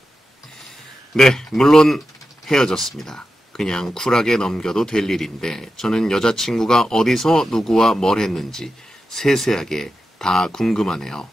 네, 물론 헤어졌습니다. 그냥 쿨하게 넘겨도 될 일인데 저는 여자친구가 어디서 누구와 뭘 했는지 세세하게 다 궁금하네요.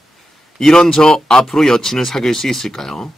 이런 저 앞으로 여친을 사귈 수 있을까요?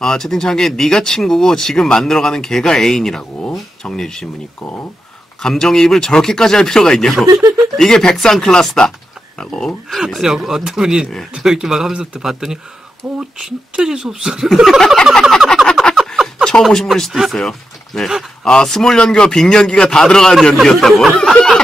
네. 아, 채팅창에 네가 친구고 지금 만들어가는 걔가 애인이라고 정리해 주신 분 있고 감정이입을 저렇게까지 할 필요가 있냐고 이게 백상 클래스다 라고 아니, 어, 어떤 분이 네. 저렇게 막 하면서 봤더니, 어, 진짜 재수없어. 처음 오신 분일 수도 있어요. 네. 아, small 연기와 big 연기가 다 들어가는 연기였다고.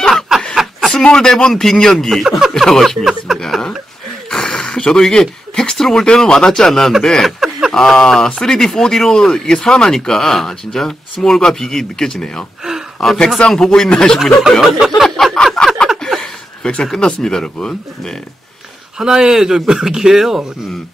small 대본 big 연기라고 하시면 있습니다. 크, 저도 이게 텍스트로 볼 때는 와닿지 않았는데, 아, 3D, 4D로 이게 살아나니까 진짜 small과 big이 느껴지네요. 아, 백상 보고 있나 하신 분 있고요. 백상 끝났습니다, 여러분. 네. 하나의, 저, 여기에요. 음.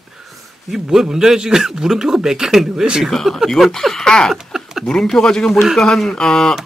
이게 뭐야, 문장에 지금 물음표가 몇 개가 있는 거예요, 지금? 그러니까 이걸 다 물음표가 지금 보니까 한 아,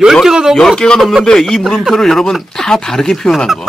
열 개가 넘어? 열 개가 넘는데 이 물음표를 여러분 다 다르게 표현한 거.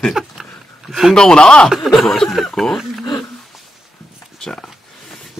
네. 송강호 나와! 라고 하시면 있고. 자,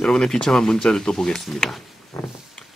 여러분의 비참한 문자를 또 보겠습니다.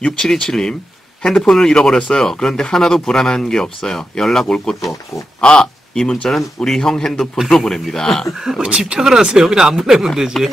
6727님, 핸드폰을 잃어버렸어요. 그런데 하나도 불안한 게 없어요. 연락 올 곳도 없고. 아! 이 문자는 우리 형 핸드폰으로 보냅니다. 어, 집착을 하세요. 그냥 안 보내면 되지.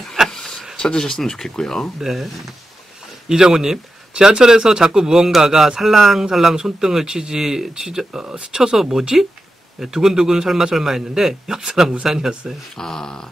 찾으셨으면 좋겠고요. 네. 이정우님, 지하철에서 자꾸 무언가가 살랑살랑 손등을 치지, 치저, 어, 스쳐서 뭐지? 네, 두근두근 설마 설마 했는데, 옆 사람 우산이었어요. 아,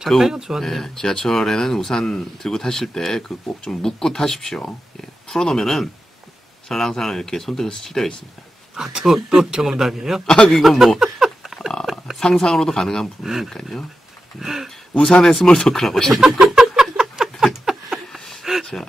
작가가 그, 좋았네요. 예, 지하철에는 우산 들고 타실 때 그 꼭 좀 묶고 타십시오. 예, 풀어놓으면은 살랑살랑 이렇게 손등을 스칠 때가 있습니다. 아, 또, 또 경험담이에요? 아, 이건 뭐 아, 상상으로도 가능한 부분이니까요. 음, 우산의 small talk라고 하시면 있고. 자,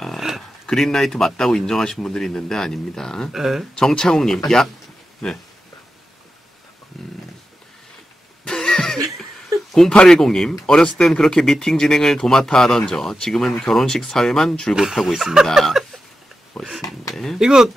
green light 맞다고 인정하신 분들이 있는데 아닙니다. 네. 정창욱님, 야, 네. 음. 0810님, 어렸을 땐 그렇게 미팅 진행을 도맡아 하던 저, 지금은 결혼식 사회만 줄곧 하고 있습니다. 멋있는데. 이거,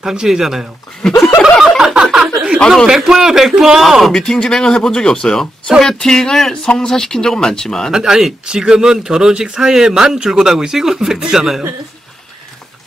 당신이잖아요. 아, 이거 저- 100%예요, 100%! 아, 저 미팅 진행은 해본 적이 없어요. 소개팅을 성사시킨 적은 많지만, 아니, 아니, 지금은 결혼식 사회만 줄곧 하고 있어. 이거는 팩트잖아요.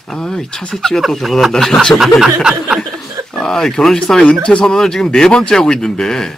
아, 이 차세치가 또 결혼한다는. 아, 이 결혼식 사회 은퇴 선언을 지금 네 번째 하고 있는데,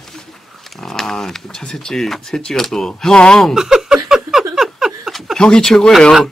아, 그 차세치, 세치가 또, 형! 형이 최고예요.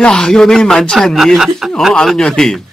야, 연예인 많지 않니? 어, 아는 연예인.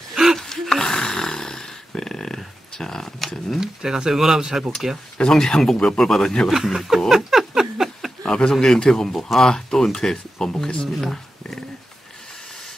네. 자, 아무튼, 제가 가서 응원하면서 잘 볼게요. 배성재 양복 몇 벌 받았냐고 있고, 아, 배성재 은퇴 번복. 아, 또 은퇴 번복했습니다. 네.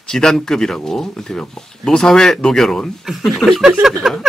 지단급이라고 은퇴 번복. 노사회 노결혼. 하시면 있습니다.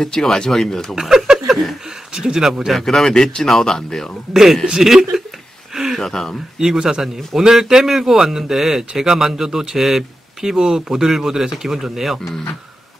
네. 셋찌가 마지막입니다, 정말. 네. 지켜지나 보자. 그 다음에 넷찌 나와도 안 돼요. 넷지? 네. 자, 다음. 2944님. 오늘 때밀고 왔는데 제가 만져도 제 피부 보들보들해서 기분 좋네요. 음,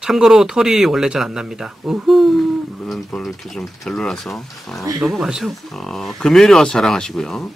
참고로 털이 원래 잘 안 납니다. 우후. 이분은 별로 이렇게 좀 별로라서. 어, 넘어가죠. 어, 금요일에 와서 자랑하시고요.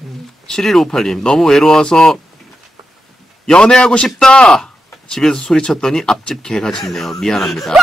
7158님, 너무 외로워서 연애하고 싶다! 집에서 소리쳤더니 앞집 개가 짖네요. 미안합니다.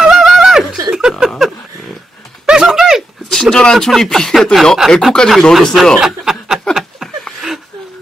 자, 네. 친절한 촌이 피에 또 여- 에코까지 넣어줬어요.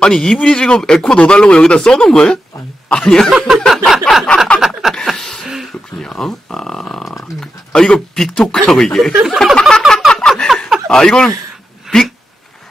아니, 이분이 지금 에코 넣어달라고 여기다 써놓은 거예요? 아니 야? 그렇군요. 아, 아, 이거 빅토크라고, 이게. 아, 이거는 빅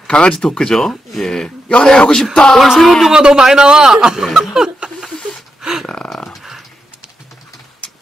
강아지 토크죠. 예. 연애하고 싶다! 오늘 새로운 용어 너무 많이 나와! 예. 자,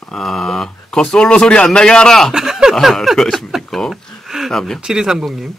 아, 거 솔로 소리 안 나게 하라! 아, 그러시면 있고. 다음요. 7230님.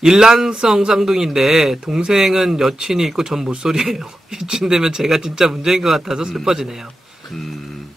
일란성 쌍둥이인데 동생은 여친이 있고 전 모쏠이에요. 이쯤 되면 제가 진짜 문제인 것 같아서 슬퍼지네요. 음.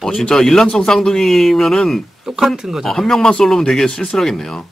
어, 진짜 일란성 쌍둥이면은 똑같은 어, 거잖아요. 한 명만 솔로면 되게 쓸쓸하겠네요.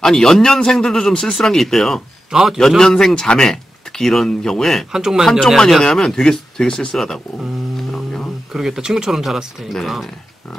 아니, 연년생들도 좀 쓸쓸한 게 있대요. 아? 연년생 자매. 특히 이런 경우에 한쪽만 한쪽만 연애하면? 연애하면 되게 되게 쓸쓸하다고. 음, 그러겠다. 친구처럼 자랐을 테니까. 네. 어,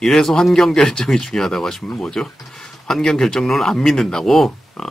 이래서 환경 결정이 중요하다고 하시면 뭐죠? 환경 결정론을 안 믿는다고? 어,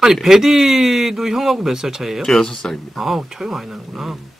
아니 베디도 형하고 몇 살 차이예요? 저 여섯 살입니다. 아우 차이 많이 나는구나. 음,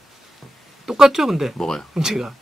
똑같죠 근데 뭐가요? 형제가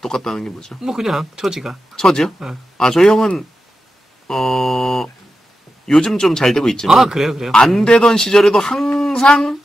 똑같다는 게 뭐죠? 뭐 그냥 처지가. 처지요? 네. 아, 저희 형은, 어, 요즘 좀 잘 되고 있지만, 아 그래요 그래요. 안 되던 시절에도 항상,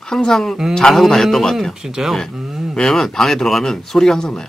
항상 음, 잘 하고 다녔던 것 같아요. 진짜요? 네. 음. 왜냐면 방에 들어가면 소리가 항상 나요.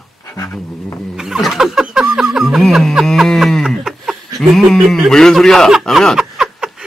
음, 음, 뭐 이런 소리가 나면,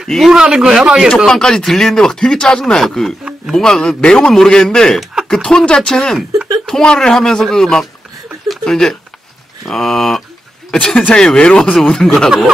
이, 뭘 하는 거야 방에서? 이쪽 방까지 들리는데 막 되게 짜증나요. 그, 뭔가, 그 내용은 모르겠는데, 그 톤 자체는 통화를 하면서 그 막, 저 이제, 어, 세상에 외로워서 우는 거라고.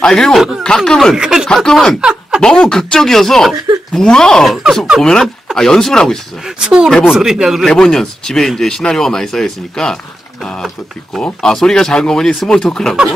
아, 그리고 가끔은, 가끔은 너무 극적이어서, 뭐야! 그래서 보면은, 아, 연습을 하고 있었어요. 소름 소리냐 그래. 대본 연습. 집에 이제 시나리오가 많이 쌓여 있으니까, 아, 그것도 있고. 아, 소리가 작은 거 보니 small talk라고.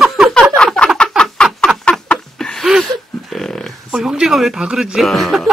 어, 형제가 왜 다 그러지? 아,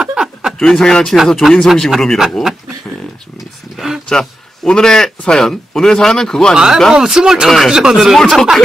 조인성이랑 친해서 조인성식 울음이라고 네, 좀 있습니다. 자 오늘의 사연 오늘의 사연은 그거 아닙니까? 아, 뭐 small talk죠, 네. small talk.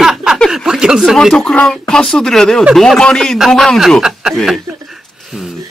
스몰 토크랑 파스 드려야 돼요. 노머니 노강주 네. 음.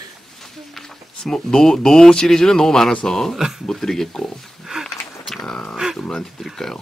스모, 노, 노 시리즈는 너무 많아서 못 드리겠고 아, 또 분한테 드릴까요?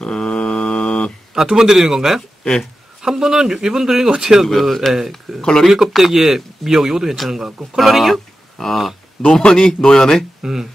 어, 아 두 번 드리는 건가요? 예, 한 분은 유- 이분 드리는 것 같아요. 누구요? 그, 예, 그 컬러링? 껍데기에 미역 이것도 괜찮은 것 같고. 컬러링이요? 아, 아 노머니 노연애 음.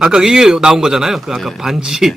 아까 이게 나온 거잖아요. 그 아까 네. 반지.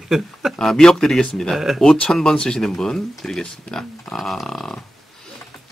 아, 미역 드리겠습니다. 네. 5,000번 쓰시는 분 드리겠습니다. 아,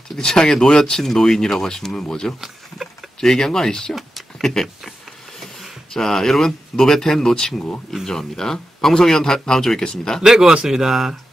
채팅창에 노여친 노인이라고 하신 분 뭐죠? 저 얘기한 거 아니시죠? 자, 여러분, 노베텐 노친구 인정합니다. 방송위원 다, 다음 주에 뵙겠습니다. 네, 고맙습니다.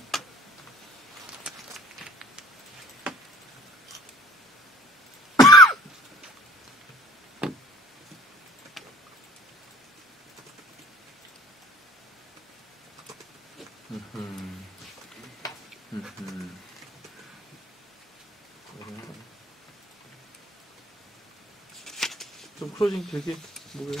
좀 closing 되게 뭐예요?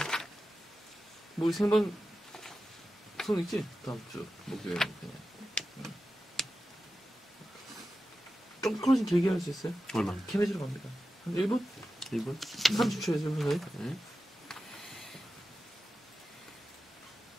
뭐 생방 송 있지? 다음 주 목요일 그냥. 응. 좀 closing 길게 할 수 있어요? 얼마? 케미지로 갑니다. 한 1분? 1분? 30초에서 1분 사이?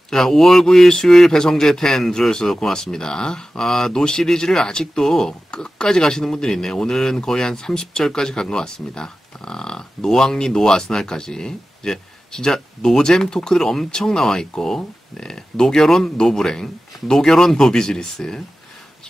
자, 5월 9일 수요일 배성재 10 들어주셔서 고맙습니다. 아, no 시리즈를 아직도 끝까지 가시는 분들이 있네요. 오늘은 거의 한 30절까지 간 것 같습니다. 아, 노왕리 노 아스날까지. 이제 진짜 노잼 토크들 엄청 나와 있고, 네. 노결혼 노불행, 노결혼 노비즈니스.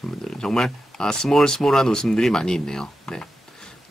분들은 정말 아, 스몰 스몰한 웃음들이 많이 있네요. 네.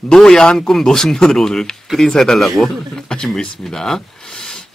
노야한 꿈 노승만으로 오늘 끝인사해달라고 하신 분 있습니다.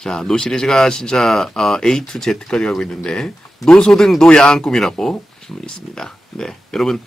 자, 노 시리즈가 진짜 어, A to Z까지 가고 있는데 노소등 노야한 꿈이라고 질문이 있습니다. 네, 여러분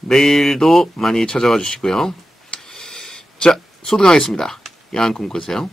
내일도 많이 찾아와 주시고요. 자, 소등하겠습니다. 야한 꿈 꾸세요.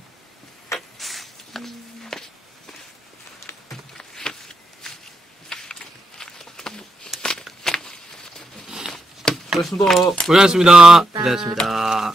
고맙습니다. 고생하셨습니다. 고생하셨습니다.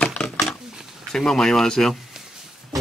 생방 많이 많으세요.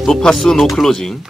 no파스 no closing.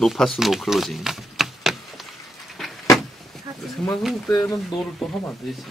no파스 no closing. 생방송 때는 너를 또 하면 안 되지.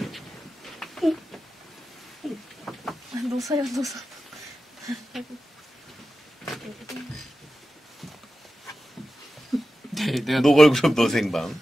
노사요 노사. 네, 내가 노걸그룹 노 생방.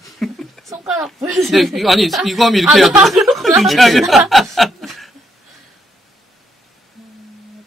손가락 보여주세요. 이거 아니 이거 하면 이렇게 아, 해야 돼. 이렇게 돼. 하나,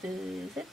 둘, 셋.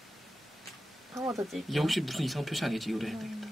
한번더 찍을게요. 이게 혹시 무슨 이상 표시 아니겠지? 이거로 해야 되겠다.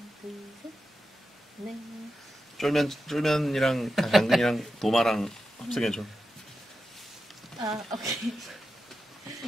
네. 쫄면 쫄면이랑 당근이랑 도마랑 합성해 줘. 아, 오케이.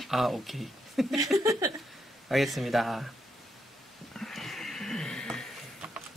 아 오케이. 알겠습니다.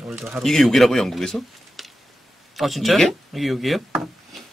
오늘도 하루. 이게 욕이라고 영국에서? 아 진짜요? 이게? 이게 여기에요?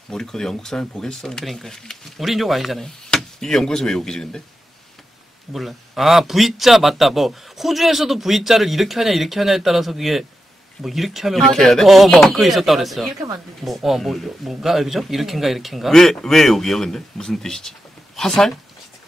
머리카락 영국 사람 보겠어. 그러니까요. 우린 욕 아니잖아요. 이게 영국에서 왜 욕이지 근데? 몰라. 아 V자 맞다. 뭐 호주에서도 V자를 이렇게 하냐 이렇게 하냐에 따라서 그게 뭐 이렇게 하면 이렇게 뭐- 해야 돼? 어, 뭐 이게 있었다 이렇게 그랬어. 이렇게 만들고 뭐, 어, 뭐, 뭔가, 그죠? 이렇게인가, 이렇게인가? 왜, 왜 욕이요, 근데? 무슨 뜻이지? 화살?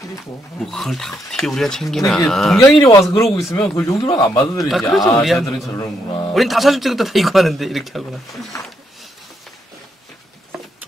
그리고. 뭐, 그걸 다 어떻게 우리가 챙기나. 이게 동양인이 와서 그러고 있으면 그걸 욕이라고 안 받아들이지. 아, 그러죠, 아, 우리한테. 쟤들은 저러는구나. 우린 다 사줄 때부터 다 이거 하는데, 이렇게 하구나.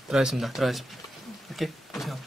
들어가겠습니다, 들어가겠습니다. 이렇게, 보세요.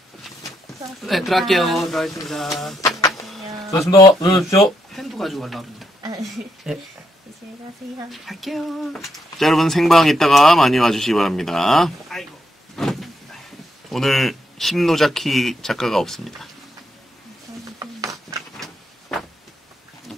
네, 들어갈게요. 들어가겠습니다. 수고하셨습니다. 들어오십시오. 펜도 가지고 가려고 그러는데. 네. 갈게요. 자, 여러분 생방 이따가 많이 와주시기 바랍니다. 아이고. 오늘 심노자키 작가가 없습니다.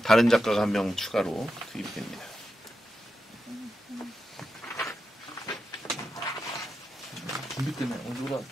다른 작가가 한 명 추가로 투입됩니다. 준비 때문에 오늘보다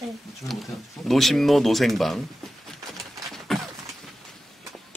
네. 준비 못해가지고. 노심노 노생방.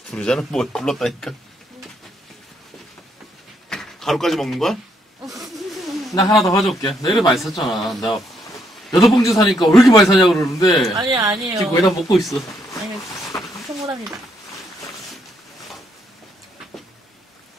부르자는 뭐 불렀다니까. 가루까지 먹는 거야? 나 하나 더 가져올게. 나 이래 많이 샀잖아. 나 여덟 봉지 사니까 왜 이렇게 많이 사냐고 그러는데 아니 아니에요. 지금 거의 다 먹고 있어. 아니 충분합니다.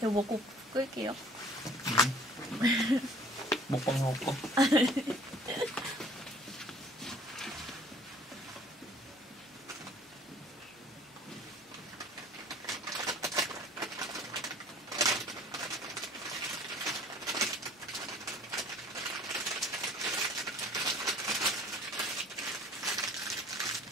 이거 먹고 끌게요. 먹방 먹방.